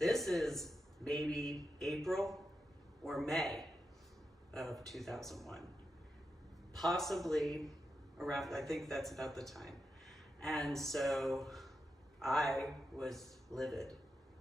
this is maybe April or May of 2001. Possibly around, I think that's about the time. And so I was livid,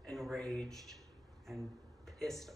enraged, and pissed off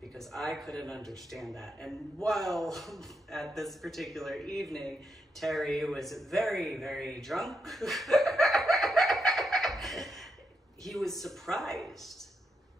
because I couldn't understand that. And while at this particular evening, Terry was very, very drunk, he was surprised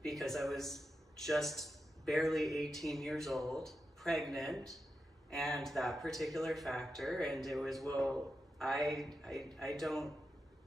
because I was just barely 18 years old, pregnant, and that particular factor. And it was, well, I, I, I don't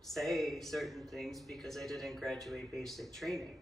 say certain things because I didn't graduate basic training.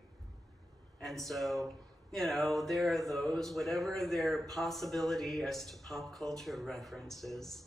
And so, you know, there are those, whatever their possibility as to pop culture references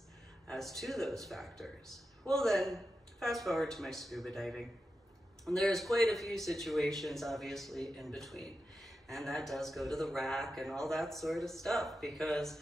as to those factors. Well then, fast forward to my scuba diving. And there's quite a few situations, obviously, in between and that does go to the rack and all that sort of stuff because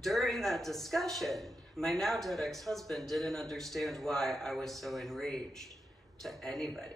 during that discussion, my now dead ex-husband didn't understand why I was so enraged to anybody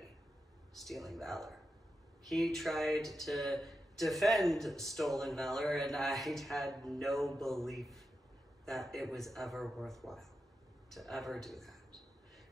stealing valor. He tried to defend stolen valor and I had no belief that it was ever worthwhile to ever do that.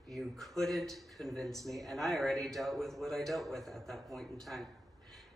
You couldn't convince me and I already dealt with what I dealt with at that point in time.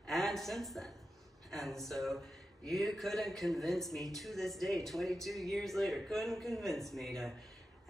And since then, and so you couldn't convince me to this day, 22 years later, couldn't convince me to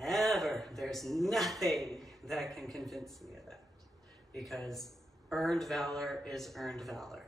ever, there's nothing that can convince me of that. Because earned valor is earned valor.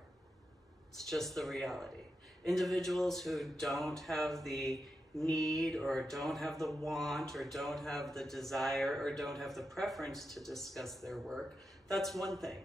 It's just the reality. Individuals who don't have the need or don't have the want or don't have the desire or don't have the preference to discuss their work, that's one thing.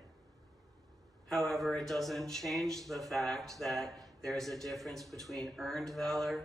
However, it doesn't change the fact that there's a difference between earned valor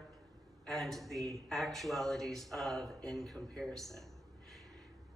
and the actualities of in comparison.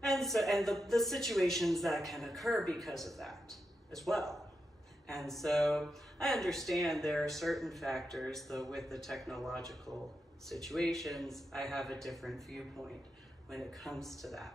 And so, and the, the situations that can occur because of that as well. And so I understand there are certain factors, though with the technological situations, I have a different viewpoint when it comes to that.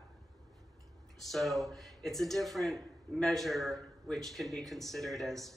So it's a different measure which can be considered as,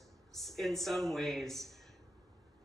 in some ways,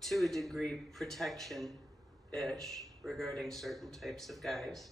to a degree, protection-ish regarding certain types of guys.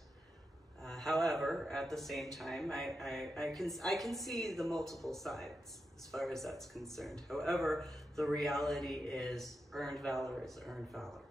Uh, however, at the same time, I, I, I, can, I can see the multiple sides as far as that's concerned. However, the reality is earned valor is earned valor.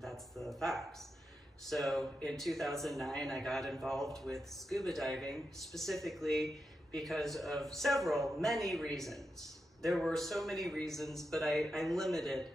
That's the facts. So in 2009, I got involved with scuba diving specifically because of several, many reasons. There were so many reasons, but I, I limited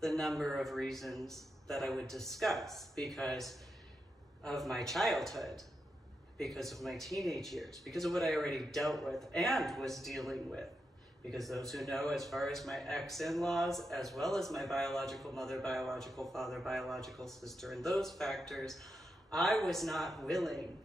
the number of reasons that I would discuss because of my childhood, because of my teenage years, because of what I already dealt with and was dealing with. Because those who know, as far as my ex-in-laws, as well as my biological mother, biological father, biological sister, and those factors, I was not willing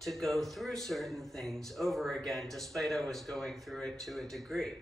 to go through certain things over again, despite I was going through it to a degree.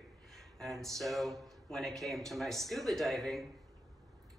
And so when it came to my scuba diving,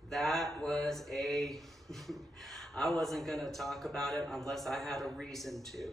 that was a, I wasn't gonna talk about it unless I had a reason to.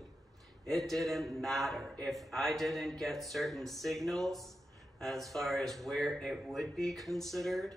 It didn't matter. If I didn't get certain signals as far as where it would be considered,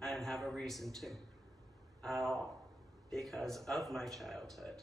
I didn't have a reason to at because of my childhood.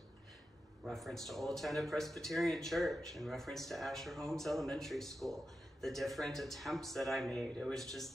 Reference to Old Town Presbyterian Church in reference to Asher Holmes Elementary School, the different attempts that I made. It was just,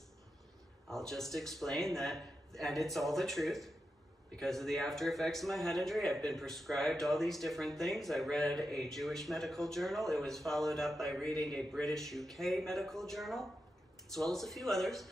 I'll just explain that, and it's all the truth. Because of the after effects of my head injury, I've been prescribed all these different things. I read a Jewish medical journal. It was followed up by reading a British UK medical journal, as well as a few others,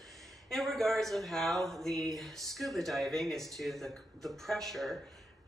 in regards of how the scuba diving is to the, the pressure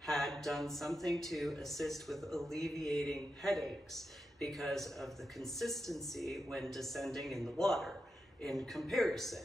had done something to assist with alleviating headaches because of the consistency when descending in the water in comparison.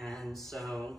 And so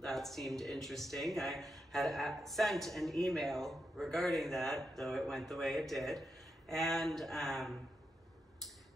that seemed interesting. I had sent an email regarding that, though it went the way it did. And um,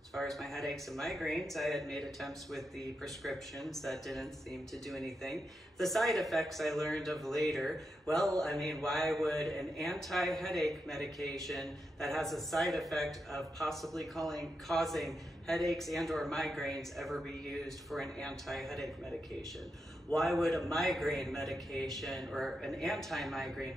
as far as my headaches and migraines, I had made attempts with the prescriptions that didn't seem to do anything. The side effects I learned of later, well, I mean, why would an anti-headache medication that has a side effect of possibly calling, causing headaches and or migraines ever be used for an anti-headache medication? why would a migraine medication or an anti-migraine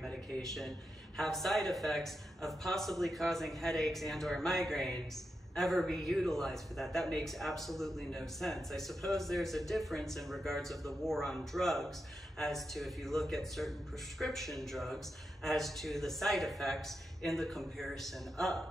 medication have side effects of possibly causing headaches and or migraines ever be utilized for that? That makes absolutely no sense. I suppose there's a difference in regards of the war on drugs as to if you look at certain prescription drugs as to the side effects in the comparison of.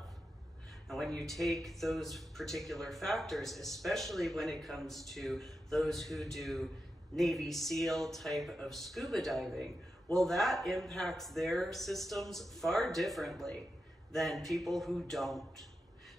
And when you take those particular factors, especially when it comes to those who do Navy SEAL type of scuba diving, well, that impacts their systems far differently than people who don't.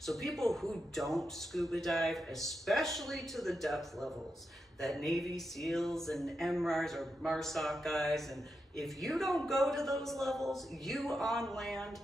So people who don't scuba dive, especially to the depth levels that Navy SEALs and MRARs or MARSOC guys, and if you don't go to those levels, you on land,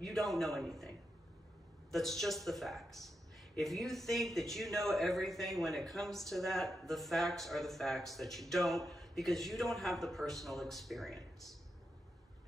you don't know anything. That's just the facts. If you think that you know everything when it comes to that, the facts are the facts that you don't because you don't have the personal experience.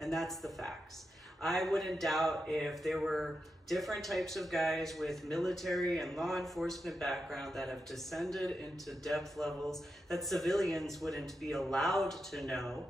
And that's the facts. I wouldn't doubt if there were different types of guys with military and law enforcement background that have descended into depth levels that civilians wouldn't be allowed to know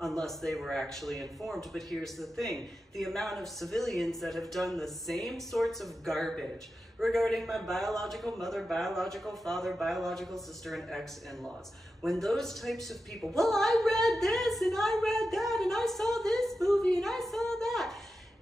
unless they were actually informed. But here's the thing, the amount of civilians that have done the same sorts of garbage regarding my biological mother, biological father, biological sister, and ex-in-laws. When those types of people, well, I read this and I read that and I saw this movie and I saw that,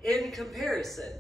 in comparison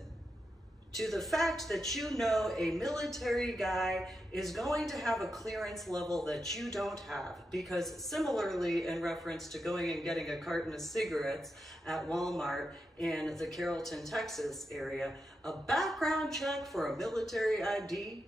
to the fact that you know a military guy is going to have a clearance level that you don't have. Because similarly, in reference to going and getting a carton of cigarettes at Walmart in the Carrollton, Texas area, a background check for a military ID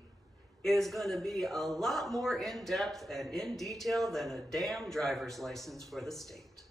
is going to be a lot more in-depth and in detail than a damn driver's license for the state.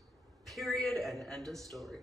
Period and end of story.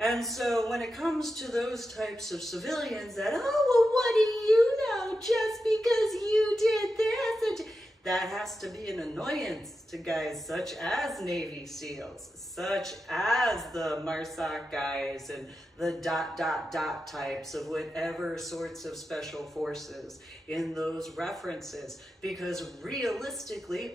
And so when it comes to those types of civilians that, oh, well, what do you know just because you did this? That has to be an annoyance to guys such as Navy SEALs, such as the MARSOC guys and the dot, dot, dot types of whatever sorts of special forces in those references. Because realistically,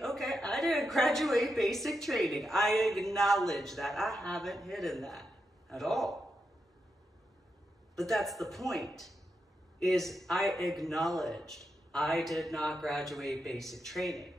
okay, I didn't graduate basic training. I acknowledge that. I haven't hidden that at all. But that's the point, is I acknowledged I did not graduate basic training.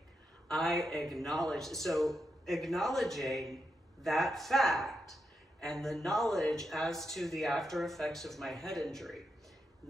I acknowledged, so acknowledging that fact and the knowledge as to the after effects of my head injury,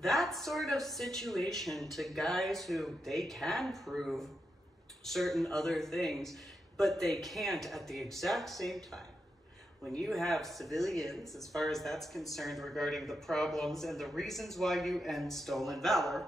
that sort of situation to guys who they can prove certain other things, but they can't at the exact same time. When you have civilians, as far as that's concerned, regarding the problems and the reasons why you end stolen valor,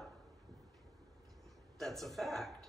that's a fact.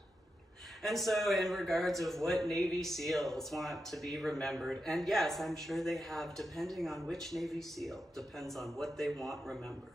And so in regards of what Navy SEALs want to be remembered, and yes, I'm sure they have, depending on which Navy SEAL, depends on what they want remembered.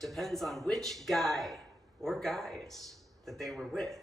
Depends on which guy or guys that they were with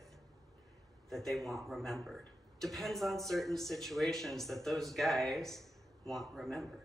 that they want remembered. Depends on certain situations that those guys want remembered.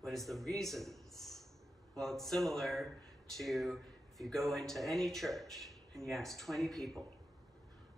What is the reasons? Well, it's similar to if you go into any church and you ask 20 people,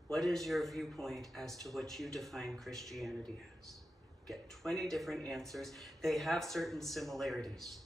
what is your viewpoint as to what you define Christianity as? Get 20 different answers. They have certain similarities,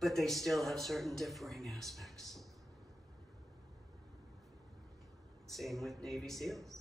but they still have certain differing aspects. Same with Navy SEALs.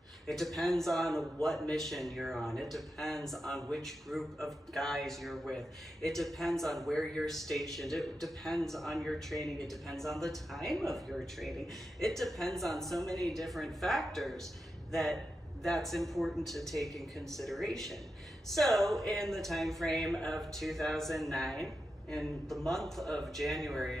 It depends on what mission you're on. It depends on which group of guys you're with. It depends on where you're stationed. It depends on your training. It depends on the time of your training. It depends on so many different factors that that's important to take in consideration. So in the time frame of 2009, in the month of January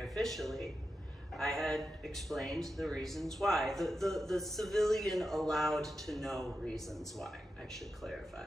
officially, I had explained the reasons why. The, the, the civilian allowed to know reasons why, I should clarify.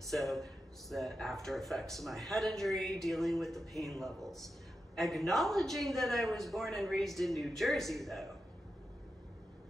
So the after effects of my head injury, dealing with the pain levels. Acknowledging that I was born and raised in New Jersey though.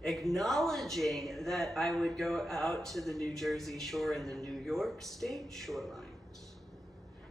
Acknowledging that I would go out to the New Jersey shore and the New York State shorelines.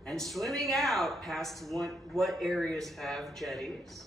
And swimming out past what, what areas have jetties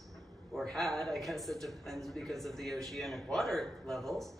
or had, I guess it depends because of the oceanic water levels,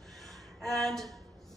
and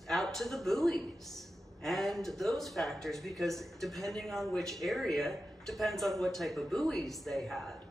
out to the buoys and those factors because depending on which area depends on what type of buoys they had.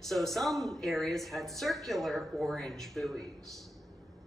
So some areas had circular orange buoys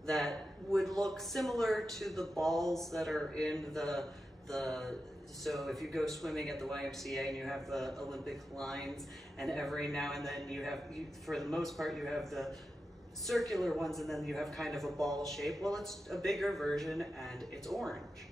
that would look similar to the balls that are in the the so if you go swimming at the YMCA and you have the Olympic lines, and every now and then you have, you, for the most part, you have the circular ones, and then you have kind of a ball shape. Well, it's a bigger version, and it's orange.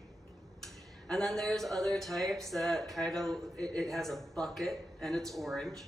And then there's other types that kind of, it, it has a bucket, and it's orange,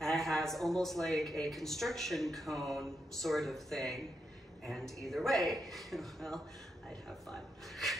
and it has almost like a construction cone sort of thing. And either way, well, I'd have fun.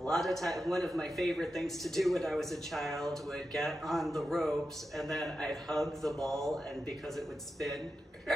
a lot of time, one of my favorite things to do when I was a child would get on the ropes and then I'd hug the ball and because it would spin.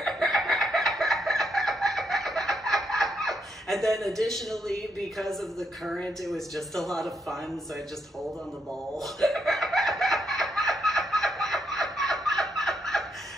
and then additionally, because of the current, it was just a lot of fun, so I'd just hold on the ball.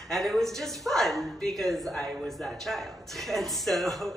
and it was just fun because I was that child. And so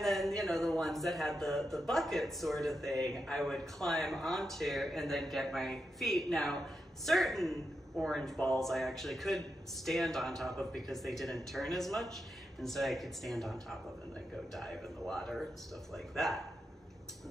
and then, you know, the ones that had the, the bucket sort of thing, I would climb onto and then get my feet. Now, certain orange balls I actually could stand on top of because they didn't turn as much. And so I could stand on top of and then go dive in the water and stuff like that.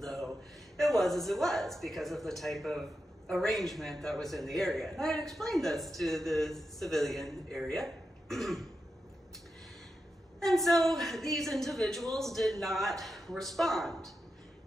Though it was as it was because of the type of arrangement that was in the area. And I had explained this to the civilian area. And so these individuals did not respond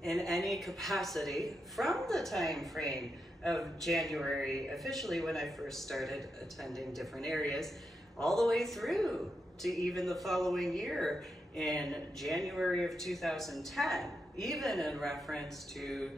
in any capacity from the time frame of January, officially when I first started attending different areas, all the way through to even the following year in January of 2010, even in reference to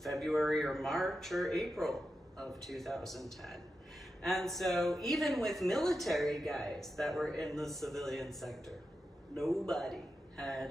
February or March or April of 2010. And so, even with military guys that were in the civilian sector, nobody had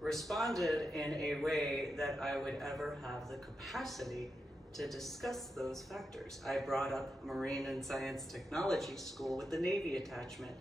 responded in a way that I would ever have the capacity to discuss those factors. I brought up Marine and Science Technology School with the Navy attachment,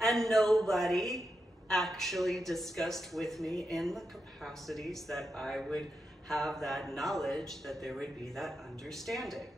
and nobody actually discussed with me in the capacities that I would have that knowledge, that there would be that understanding.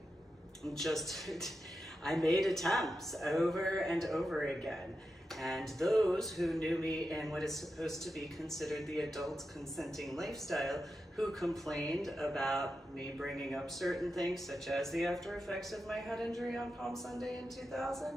Just, I made attempts over and over again. And those who knew me in what is supposed to be considered the adult consenting lifestyle, who complained about me bringing up certain things, such as the after effects of my head injury on Palm Sunday in 2000,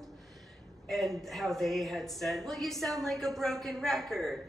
and how they had said, well, you sound like a broken record,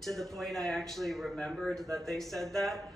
to the point I actually remembered that they said that.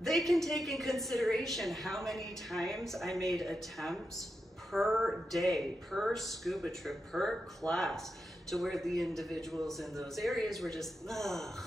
They can take in consideration how many times I made attempts per day, per scuba trip, per class, to where the individuals in those areas were just, ugh,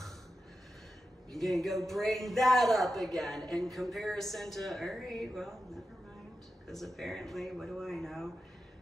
you're gonna go bring that up again in comparison to, all right, well, never mind, because apparently, what do I know?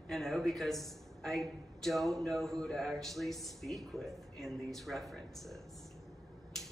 You know, because I don't know who to actually speak with in these references.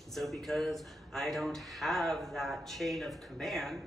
So because I don't have that chain of command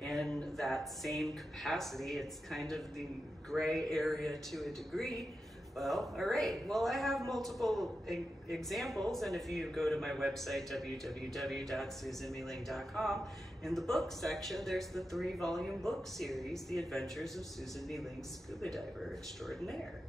in that same capacity, it's kind of the gray area to a degree. Well, all right. Well, I have multiple e examples, and if you go to my website, www.susanmeeling.com, in the book section, there's the three-volume book series, The Adventures of Susan Meeling, Scuba Diver Extraordinaire.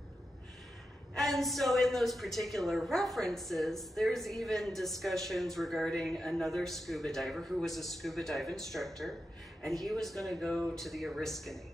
And so in those particular references, there's even discussions regarding another scuba diver who was a scuba dive instructor, and he was gonna go to the Oriskany.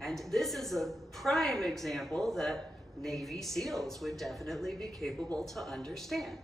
And this is a prime example that Navy SEALs would definitely be capable to understand.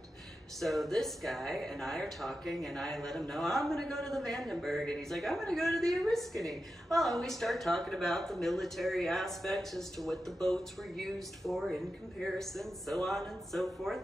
So this guy and I are talking and I let him know, I'm gonna go to the Vandenberg. And he's like, I'm gonna go to the Oriskany. Well, and we start talking about the military aspects as to what the boats were used for in comparison, so on and so forth.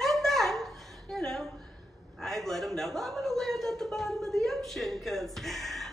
And then, you know, I let him know, I'm gonna land at the bottom of the ocean because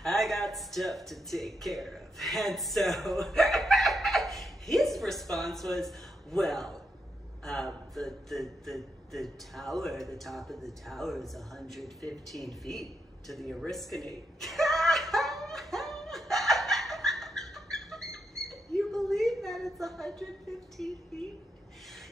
I got stuff to take care of. And so his response was, well, uh, the, the, the, the tower, the top of the tower is 115 feet to the Oriskany. you believe that it's 115 feet?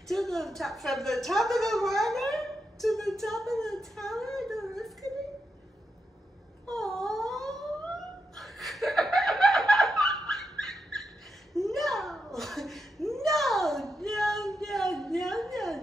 To the top, from the top of the water to the top of the tower in the? Aww. no, no, no, no, no, no,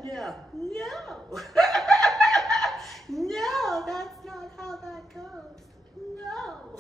no, no. no, that's not how that goes. No.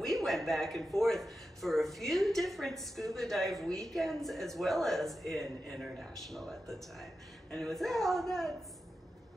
we went back and forth for a few different scuba dive weekends as well as in international at the time. And it was, oh, that's,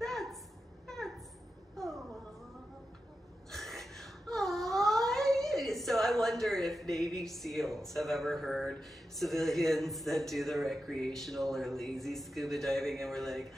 that's, that's. Aww. So I wonder if Navy SEALs have ever heard civilians that do the recreational or lazy scuba diving and we're like,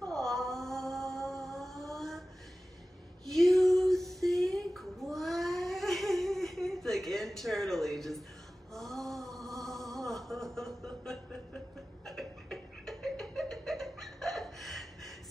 aww, you think what? like internally just, oh.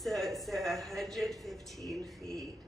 so, so 115 feet.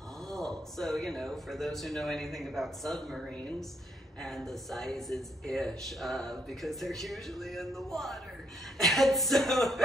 Oh, so you know, for those who know anything about submarines and the sizes ish, uh, because they're usually in the water, and so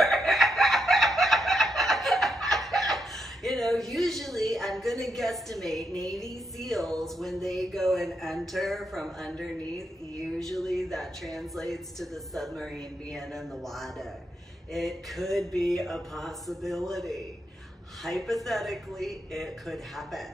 you know, usually I'm gonna guesstimate Navy SEALs when they go and enter from underneath. Usually that translates to the submarine being in the water. It could be a possibility hypothetically, it could happen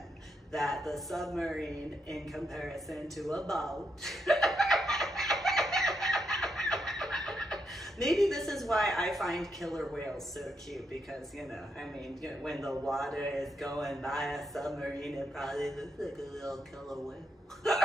that the submarine, in comparison to a boat, maybe this is why I find killer whales so cute because, you know, I mean, you know, when the water is going by a submarine, it probably looks like a little killer whale.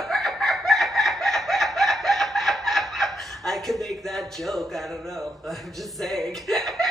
I could make that joke, I don't know, I'm just saying.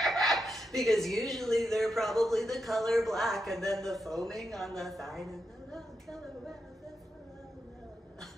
because usually they're probably the color black and then the foaming on the the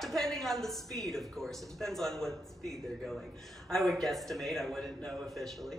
Depending on the speed, of course. It depends on what speed they're going. I would guesstimate, I wouldn't know officially.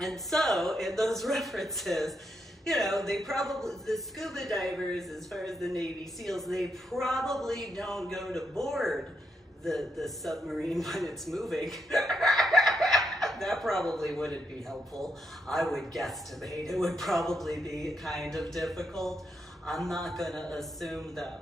And so, in those references, you know, they probably, the scuba divers, as far as the Navy SEALs, they probably don't go to board the, the submarine when it's moving. that probably wouldn't be helpful. I would guesstimate it would probably be kind of difficult. I'm not to assume though.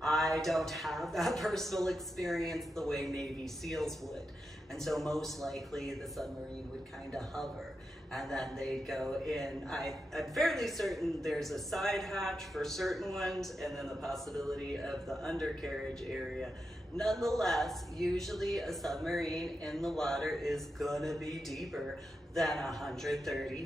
I don't have that personal experience the way Navy SEALs would. And so most likely the submarine would kind of hover and then they'd go in. I, I'm fairly certain there's a side hatch for certain ones and then the possibility of the undercarriage area. Nonetheless, usually a submarine in the water is gonna be deeper than 130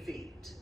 feet.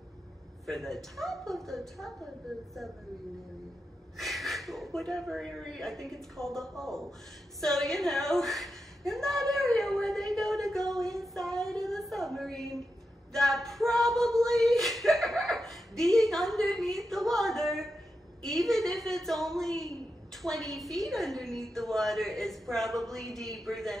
For the top of the top of the submarine area, whatever area, I think it's called the hull. So, you know, in that area where they go to go inside of the submarine, that probably being underneath the water, even if it's only 20 feet underneath the water, is probably deeper than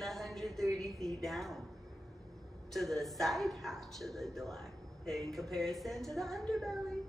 130 feet down to the side hatch of the door in comparison to the underbelly.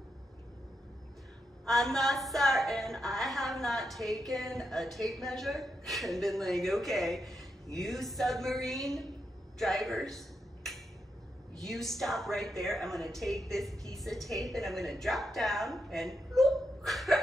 I'm not certain. I have not taken a tape measure and been like, okay, you submarine drivers, you stop right there. I'm gonna take this piece of tape and I'm gonna drop down and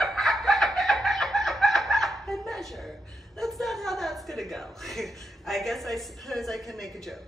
and measure. That's not how that's gonna go. I guess I suppose I can make a joke.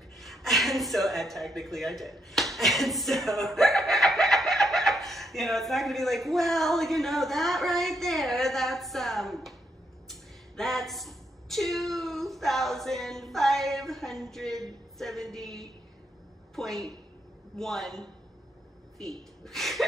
And so, and technically I did. And so, you know, it's not gonna be like, well, you know, that right there, that's, um, that's 2,570.1 feet.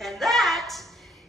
and that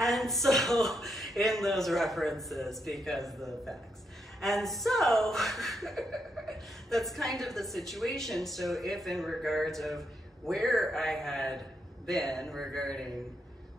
And so, in those references, because the facts. And so, that's kind of the situation. So if in regards of where I had been regarding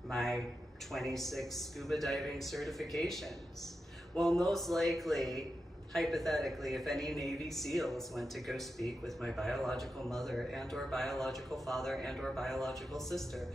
my 26 scuba diving certifications, well, most likely, hypothetically, if any Navy SEALs went to go speak with my biological mother and or biological father and or biological sister,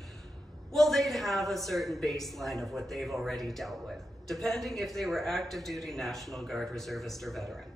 well, they'd have a certain baseline of what they've already dealt with depending if they were active duty National Guard reservist or veteran.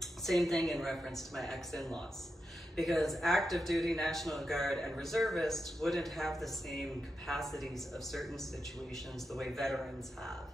Same thing in reference to my ex-in-laws because active duty National Guard and reservists wouldn't have the same capacities of certain situations the way veterans have,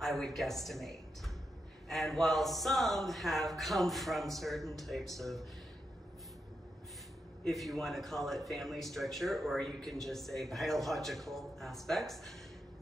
I would guesstimate. And while some have come from certain types of, if you want to call it family structure, or you can just say biological aspects,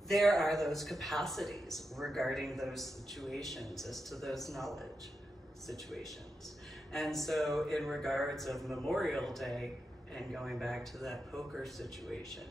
there are those capacities regarding those situations as to those knowledge situations. And so in regards of Memorial Day and going back to that poker situation,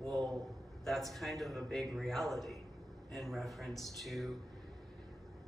well, that's kind of a big reality in reference to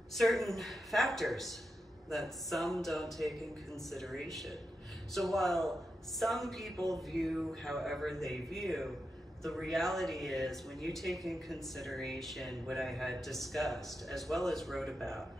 certain factors that some don't take in consideration. So while some people view however they view, the reality is when you take in consideration what I had discussed as well as wrote about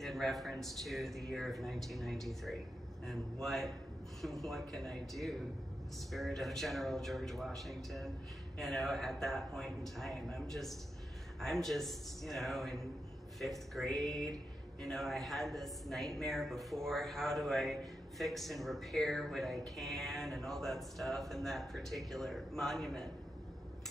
in reference to the year of 1993 and what what can I do spirit of General George Washington you know at that point in time? I'm just I'm just you know in fifth grade you know I had this nightmare before how do I fix and repair what I can and all that stuff in that particular monument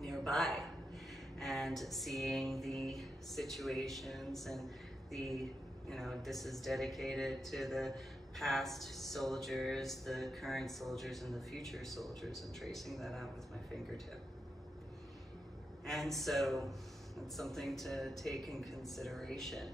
nearby and seeing the situations and the, you know, this is dedicated to the past soldiers, the current soldiers, and the future soldiers, and tracing that out with my fingertip. And so it's something to take in consideration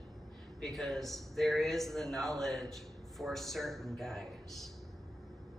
because there is the knowledge for certain guys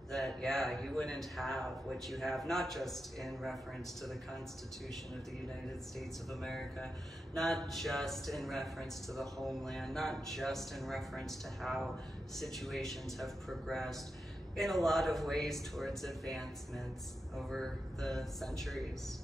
that, yeah, you wouldn't have what you have, not just in reference to the Constitution of the United States of America, not just in reference to the homeland, not just in reference to how situations have progressed in a lot of ways towards advancements over the centuries.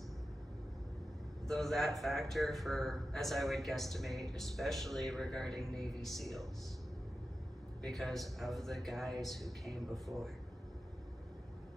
Though that factor for, as I would guesstimate, especially regarding Navy SEALs, because of the guys who came before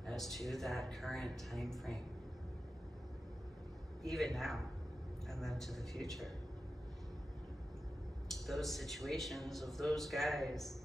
as to that current time frame, even now, and then to the future. Those situations of those guys,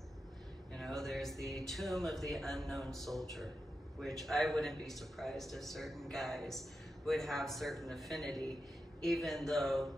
you know, there's the tomb of the unknown soldier, which I wouldn't be surprised if certain guys would have certain affinity, even though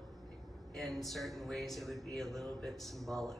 in certain ways it would be a little bit symbolic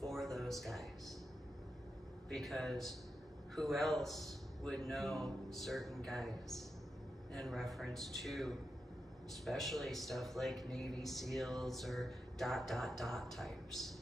for those guys. Because who else would know certain guys in reference to especially stuff like Navy SEALs or dot dot dot types.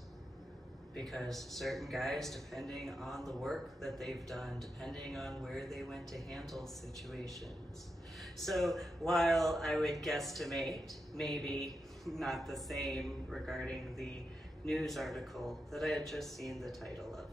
Because certain guys, depending on the work that they've done, depending on where they went to handle situations. So while I would guesstimate, maybe not the same regarding the news article that I had just seen the title of.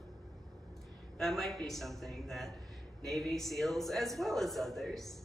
That might be something that Navy SEALs, as well as others,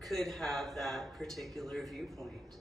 could have that particular viewpoint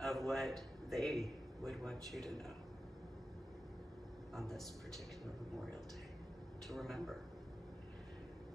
of what they would want you to know on this particular Memorial Day to remember.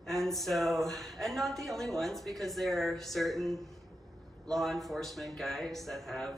And so, and not the only ones, because there are certain law enforcement guys that have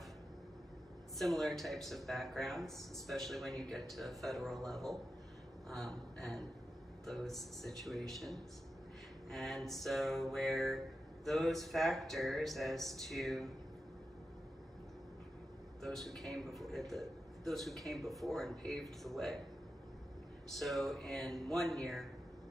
similar types of backgrounds, especially when you get to a federal level. Um, and those situations. And so where those factors as to those who came before the, those who came before and paved the way. So in one year,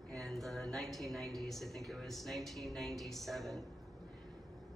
in the 1990s, I think it was 1997,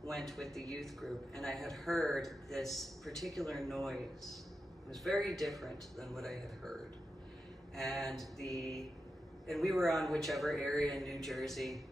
went with the youth group and I had heard this particular noise. It was very different than what I had heard. And the and we were on whichever area in New Jersey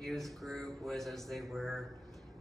youth group was as they were,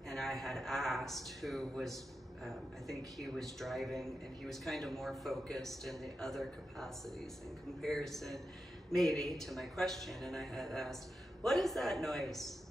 and I had asked who was, um, I think he was driving, and he was kind of more focused in the other capacities in comparison, maybe, to my question, and I had asked, what is that noise?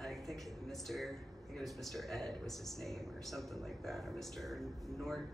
I think Mr. Think it was Mr. Ed was his name, or something like that, or Mr. Nor,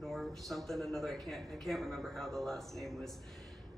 Nor something another. I can't I can't remember how the last name was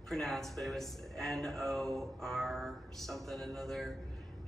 pronounced, but it was N O R something another.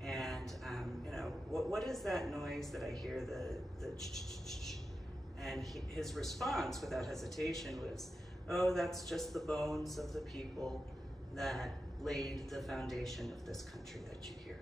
And um, you know, what what is that noise that I hear? The the ch ch ch and he, his response, without hesitation, was, "Oh, that's just the bones of the people that laid the foundation of this country that you hear."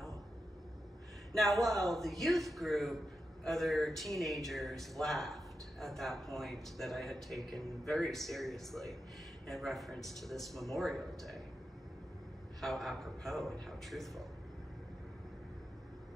Oh. Now, while the youth group, other teenagers laughed at that point that I had taken very seriously in reference to this Memorial Day. How apropos and how truthful.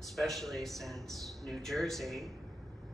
Especially since New Jersey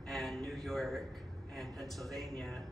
and New York and Pennsylvania,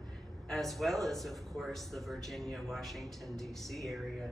as well as, of course, the Virginia, Washington, D.C. area,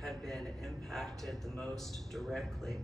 had been impacted the most directly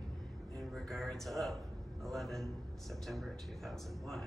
in regards of 11 September 2001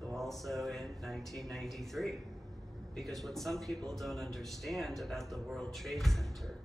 though also in 1993. Because what some people don't understand about the World Trade Center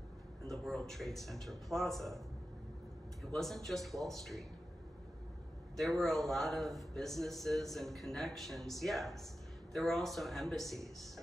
and the World Trade Center Plaza, it wasn't just Wall Street. There were a lot of businesses and connections, yes. There were also embassies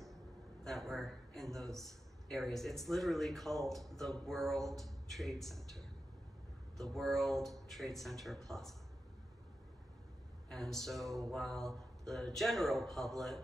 that were in those areas. It's literally called the World Trade Center, the World Trade Center Plaza. And so while the general public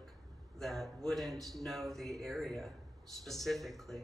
that wouldn't know the area specifically,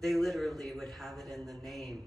they literally would have it in the name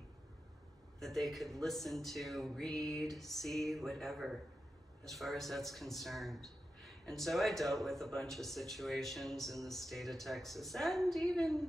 that they could listen to, read, see, whatever, as far as that's concerned. And so I dealt with a bunch of situations in the state of Texas and even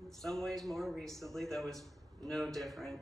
in some ways more recently that was no different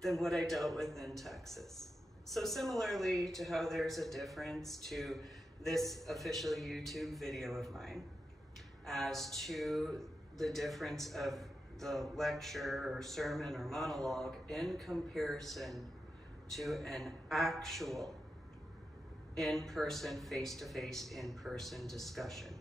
than what I dealt with in Texas. So similarly to how there's a difference to this official YouTube video of mine as to the difference of the lecture or sermon or monologue in comparison to an actual in-person, face-to-face, in-person discussion.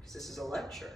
Because this is a lecture.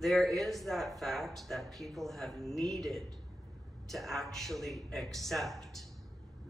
There is that fact that people have needed to actually accept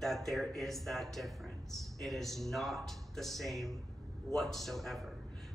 that there is that difference. It is not the same whatsoever.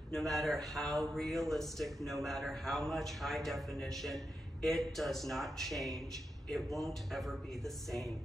No matter how realistic, no matter how much high definition, it does not change. It won't ever be the same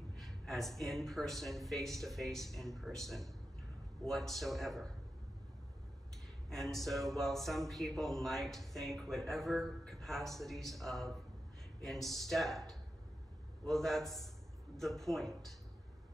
as in-person, face-to-face, in-person whatsoever. And so while some people might think whatever capacities of instead, well, that's the point.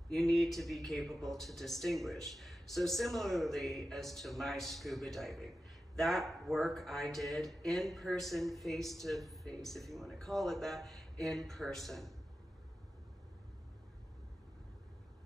You need to be capable to distinguish. So similarly as to my scuba diving, that work I did in person, face to face, if you want to call it that, in person.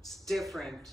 It's different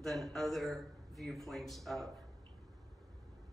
than other viewpoints of.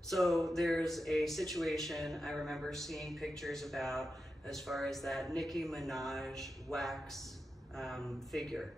So there's a situation I remember seeing pictures about as far as that Nicki Minaj wax um, figure,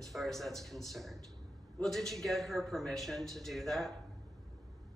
as far as that's concerned. Well, did you get her permission to do that?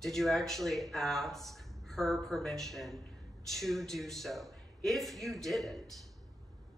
Did you actually ask her permission to do so? If you didn't,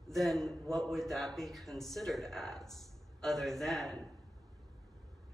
then what would that be considered as other than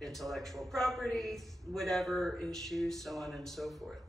intellectual property, whatever issues, so on and so forth.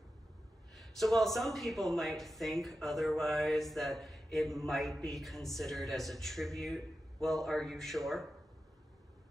So while some people might think otherwise that it might be considered as a tribute, well, are you sure?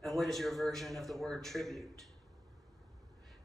And what is your version of the word tribute?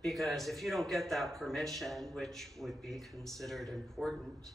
Because if you don't get that permission, which would be considered important,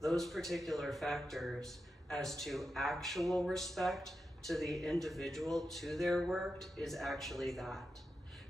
those particular factors as to actual respect to the individual, to their work, is actually that.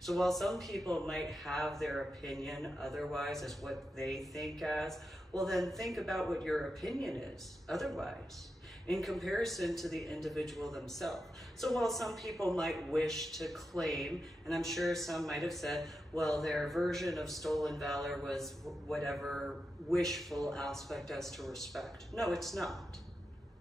So while some people might have their opinion otherwise as what they think as, well then think about what your opinion is otherwise in comparison to the individual themselves. So while some people might wish to claim, and I'm sure some might have said, well, their version of stolen valor was whatever wishful aspect as to respect. No, it's not.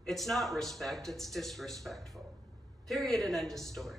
It's not respect, it's disrespectful. Period and end of story.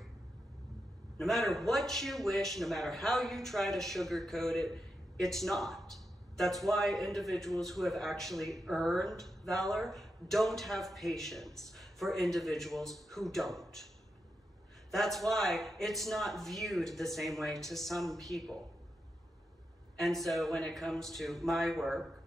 No matter what you wish, no matter how you try to sugarcoat it, it's not. That's why individuals who have actually earned valor don't have patience for individuals who don't. That's why it's not viewed the same way to some people. And so when it comes to my work,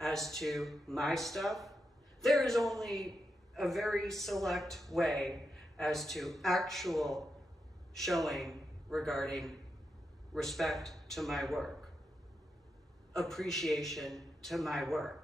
as to my stuff, there is only a very select way as to actual showing regarding respect to my work, appreciation to my work.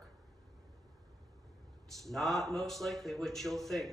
It's not most likely what you'll think,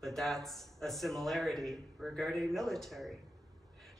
but that's a similarity regarding military.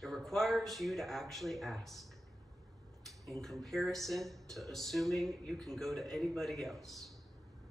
It requires you to actually ask in comparison to assuming you can go to anybody else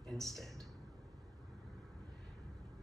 instead.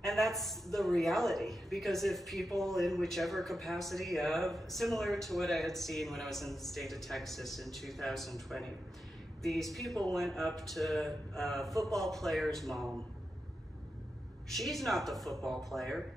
And that's the reality, because if people in whichever capacity of, similar to what I had seen when I was in the state of Texas in 2020, these people went up to a football player's mom. She's not the football player.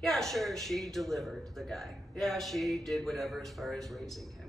Yeah, sure, she delivered the guy. Yeah, she did whatever as far as raising him.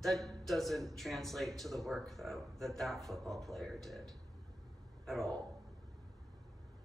That doesn't translate to the work, though, that that football player did at all.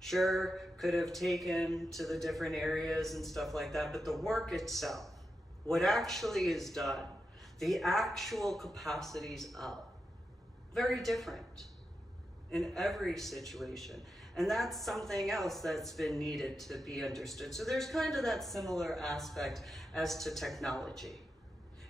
Sure, could have taken to the different areas and stuff like that, but the work itself, what actually is done, the actual capacities of, very different in every situation. And that's something else that's been needed to be understood. So there's kind of that similar aspect as to technology.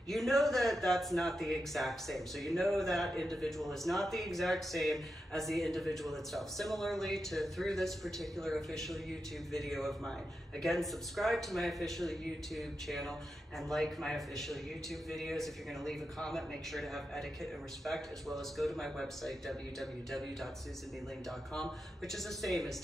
You know that that's not the exact same. So you know that individual is not the exact same as the individual itself. Similarly to through this particular official YouTube video of mine. Again, subscribe to my official YouTube channel and like my official YouTube videos. If you're gonna leave a comment, make sure to have etiquette and respect, as well as go to my website, www.susanmeeling.com, which is the same as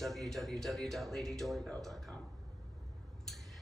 www.ladydoribelle.com.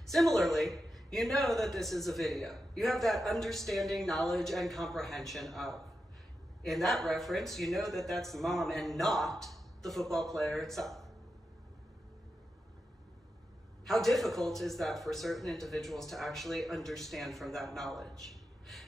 Similarly, you know that this is a video. You have that understanding, knowledge, and comprehension of. In that reference, you know that that's mom and not the football player itself. How difficult is that for certain individuals to actually understand from that knowledge?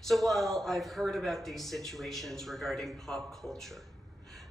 So while I've heard about these situations regarding pop culture,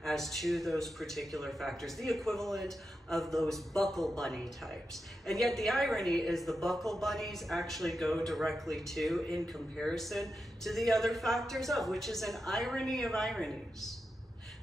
as to those particular factors, the equivalent of those buckle bunny types. And yet the irony is the buckle bunnies actually go directly to in comparison to the other factors of, which is an irony of ironies.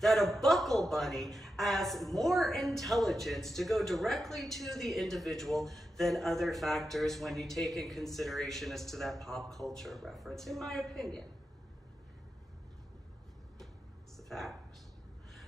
That a buckle bunny has more intelligence to go directly to the individual than other factors when you take in consideration as to that pop culture reference, in my opinion. It's the fact.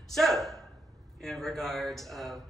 So, in regards of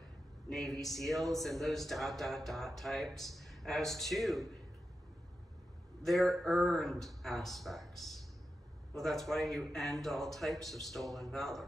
Navy SEALs and those dot, dot, dot types, as to their earned aspects. Well, that's why you end all types of stolen valor.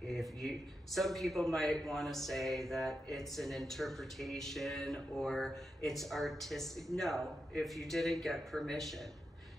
If you, some people might want to say that it's an interpretation or it's artistic. No, if you didn't get permission.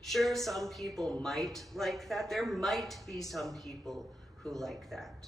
Sure, some people might like that. There might be some people who like that.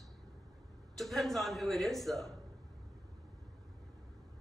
Depends on who it is though.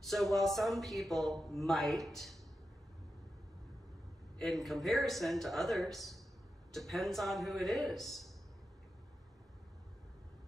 So while some people might, in comparison to others, depends on who it is.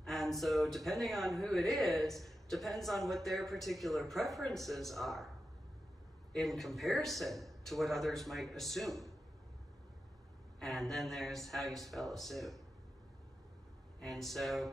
And so depending on who it is, depends on what their particular preferences are in comparison to what others might assume. And then there's how you spell assume. And so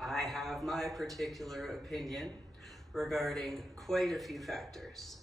I have my particular opinion regarding quite a few factors,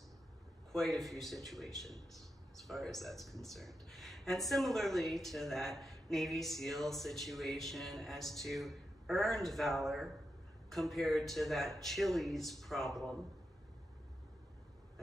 quite a few situations as far as that's concerned. And similarly to that Navy SEAL situation as to earned valor compared to that Chili's problem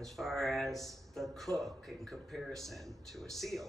as far as the cook in comparison to a SEAL.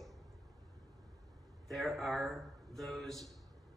There are those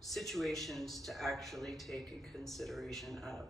situations to actually take in consideration of.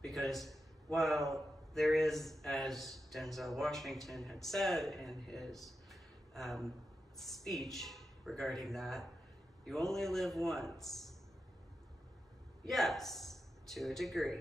Because while there is, as Denzel Washington had said in his um, speech regarding that, you only live once. Yes, to a degree.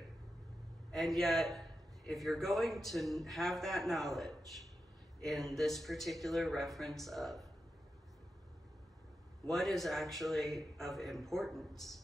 And yet, if you're going to have that knowledge in this particular reference of what is actually of importance.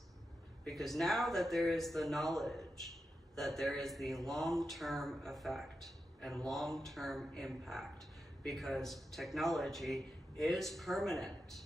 Because now that there is the knowledge that there is the long-term effect and long-term impact, because technology is permanent.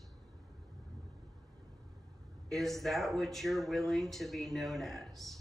Is that what you're willing to be known as?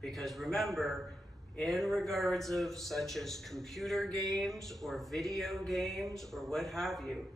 Because remember, in regards of such as computer games or video games or what have you,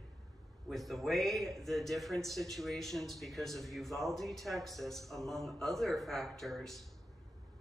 with the way the different situations because of Uvalde, Texas, among other factors,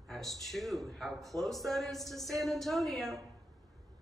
as to how close that is to San Antonio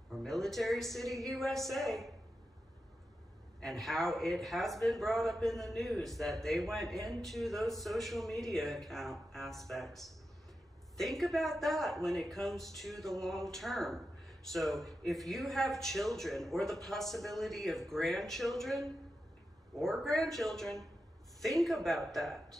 or Military City, USA, and how it has been brought up in the news that they went into those social media account aspects. Think about that when it comes to the long term. So if you have children or the possibility of grandchildren or grandchildren, think about that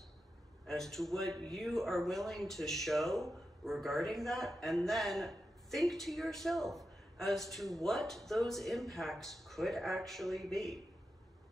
as to what you are willing to show regarding that and then think to yourself as to what those impacts could actually be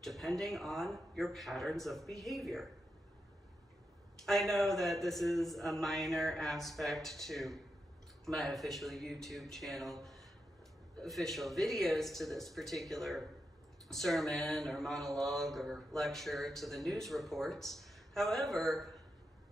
depending on your patterns of behavior. I know that this is a minor aspect to my official YouTube channel official videos to this particular sermon or monologue or lecture to the news reports. However,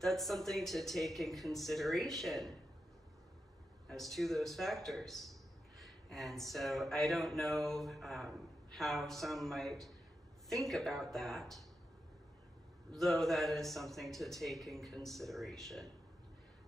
that's something to take in consideration as to those factors. And so I don't know um, how some might think about that, though that is something to take in consideration.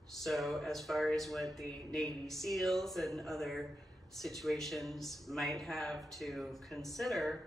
So, as far as what the Navy SEALs and other situations might have to consider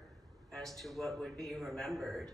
as to what would be remembered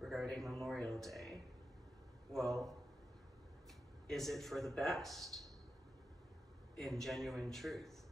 regarding Memorial Day, well, is it for the best in genuine truth?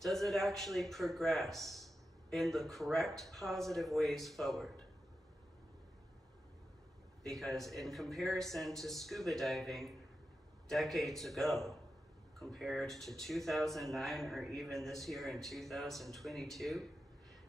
Does it actually progress in the correct positive ways forward? Because in comparison to scuba diving decades ago, compared to 2009 or even this year in 2022,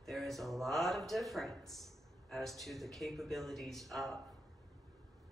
there is a lot of difference as to the capabilities of,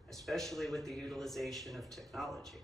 especially with the utilization of technology.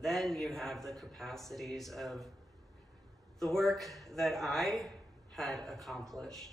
Then you have the capacities of the work that I had accomplished.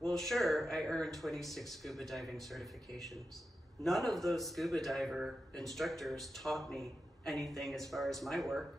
Well, sure, I earned 26 scuba diving certifications. None of those scuba diver instructors taught me anything as far as my work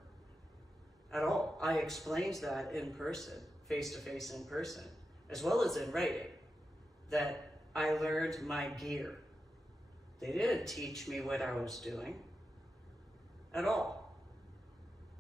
at all. I explained that in person, face to face in person, as well as in writing, that I learned my gear. They didn't teach me what I was doing at all.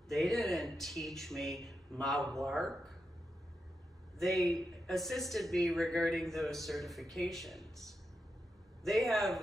They didn't teach me my work. They assisted me regarding those certifications. They have,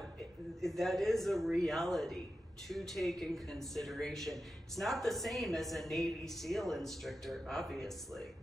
that is a reality to take in consideration. It's not the same as a Navy SEAL instructor, obviously,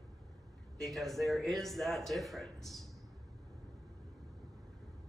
because there is that difference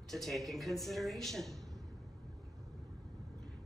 to take in consideration.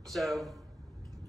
So,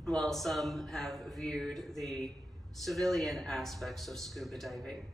while some have viewed the civilian aspects of scuba diving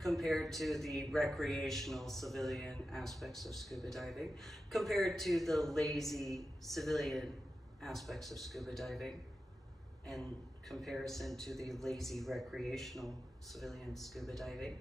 compared to the recreational civilian aspects of scuba diving, compared to the lazy civilian aspects of scuba diving, in comparison to the lazy recreational civilian scuba diving,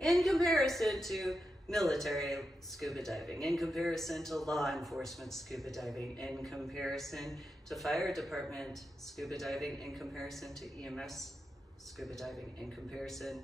in comparison to military scuba diving, in comparison to law enforcement scuba diving, in comparison to fire department scuba diving, in comparison to EMS scuba diving, in comparison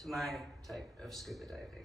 to my type of scuba diving.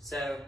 So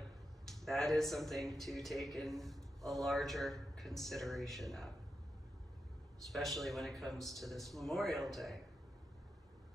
that is something to take in a larger consideration of, especially when it comes to this Memorial Day.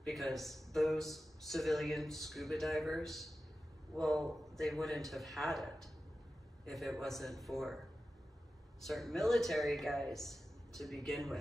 Because those civilian scuba divers, well, they wouldn't have had it if it wasn't for certain military guys to begin with.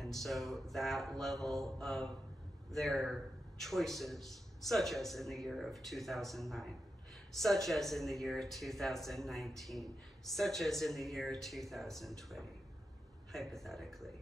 And so that level of their choices, such as in the year of 2009, such as in the year 2019, such as in the year 2020, hypothetically,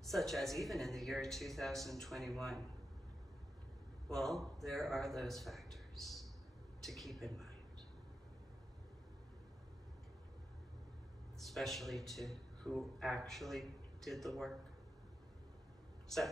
such as even in the year 2021. Well, there are those factors to keep in mind, especially to who actually did the work. So,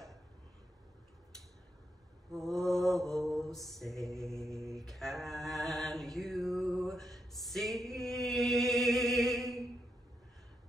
Oh, say, can you see?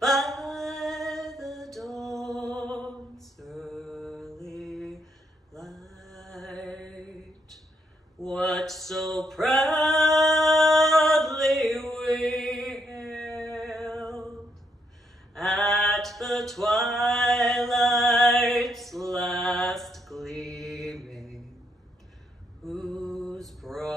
By the dawn's early light what so proudly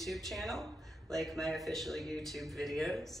YouTube channel, like my official YouTube videos,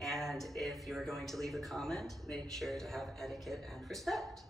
and if you're going to leave a comment, make sure to have etiquette and respect.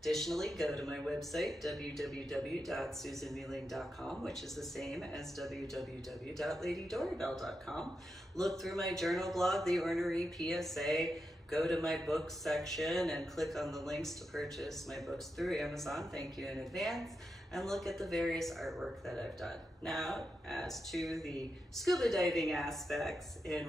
Additionally, go to my website, www.susanmeeling.com, which is the same as www.ladydoribelle.com. Look through my journal blog, The Ornery PSA. Go to my books section and click on the links to purchase my books through Amazon. Thank you in advance and look at the various artwork that I've done. Now, as to the scuba diving aspects in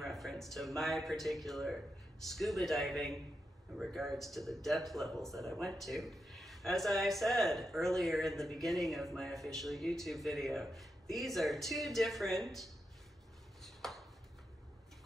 reference to my particular scuba diving in regards to the depth levels that I went to, as I said earlier in the beginning of my official YouTube video, these are two different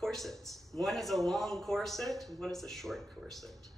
corsets. One is a long corset, one is a short corset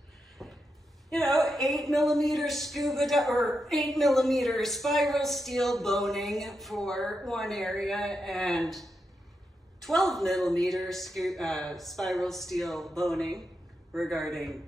you know, eight millimeter scuba or eight millimeter spiral steel boning for one area and 12 millimeter uh, spiral steel boning regarding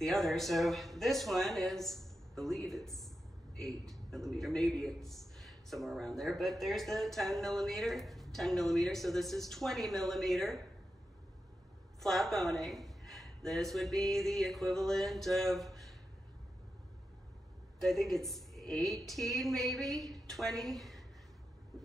the other. So this one is, I believe it's eight millimeter, maybe it's somewhere around there, but there's the 10 millimeter, 10 millimeter. So this is 20 millimeter flat boning. This would be the equivalent of I think it's 18 maybe, 20,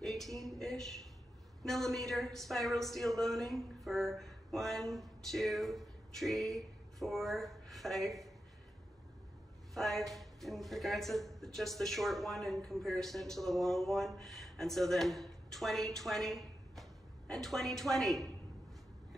18-ish millimeter spiral steel boning for one, two, three, four, five, five in regards to just the short one in comparison to the long one. And so then 20, 20, and 20, 20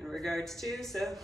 in regards to, so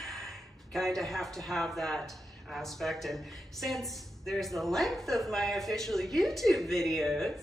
kind of have to have that aspect. And since there's the length of my official YouTube videos.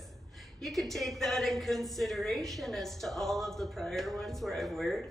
You could take that in consideration as to all of the prior ones where I've wear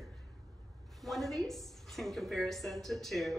one of these in comparison to two.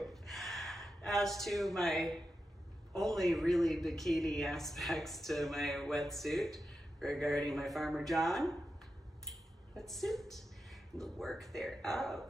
As to my only really bikini aspects to my wetsuit regarding my Farmer John wetsuit and the work thereof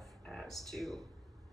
as to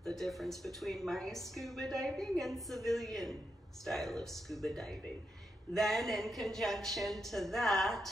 the difference between my scuba diving and civilian style of scuba diving. Then in conjunction to that,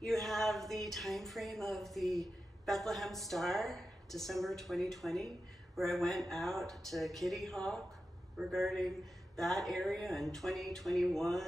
you have the time frame of the Bethlehem Star, December 2020, where I went out to Kitty Hawk regarding that area in 2021,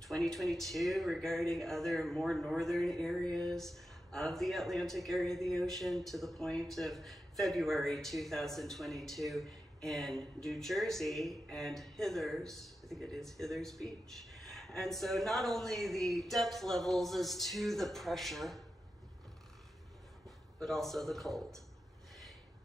2022 regarding other more northern areas of the Atlantic area of the ocean to the point of February 2022 in New Jersey and Hithers, I think it is Hithers Beach. And so not only the depth levels as to the pressure, but also the cold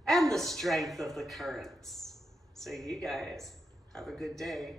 and the strength of the currents. So you guys have a good day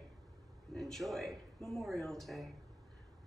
and enjoy Memorial Day,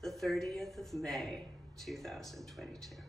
the 30th of May, 2022.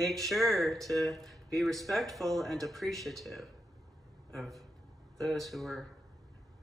Make sure to be respectful and appreciative of those who were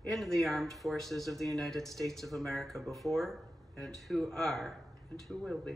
in the armed forces of the United States of America before and who are and who will be.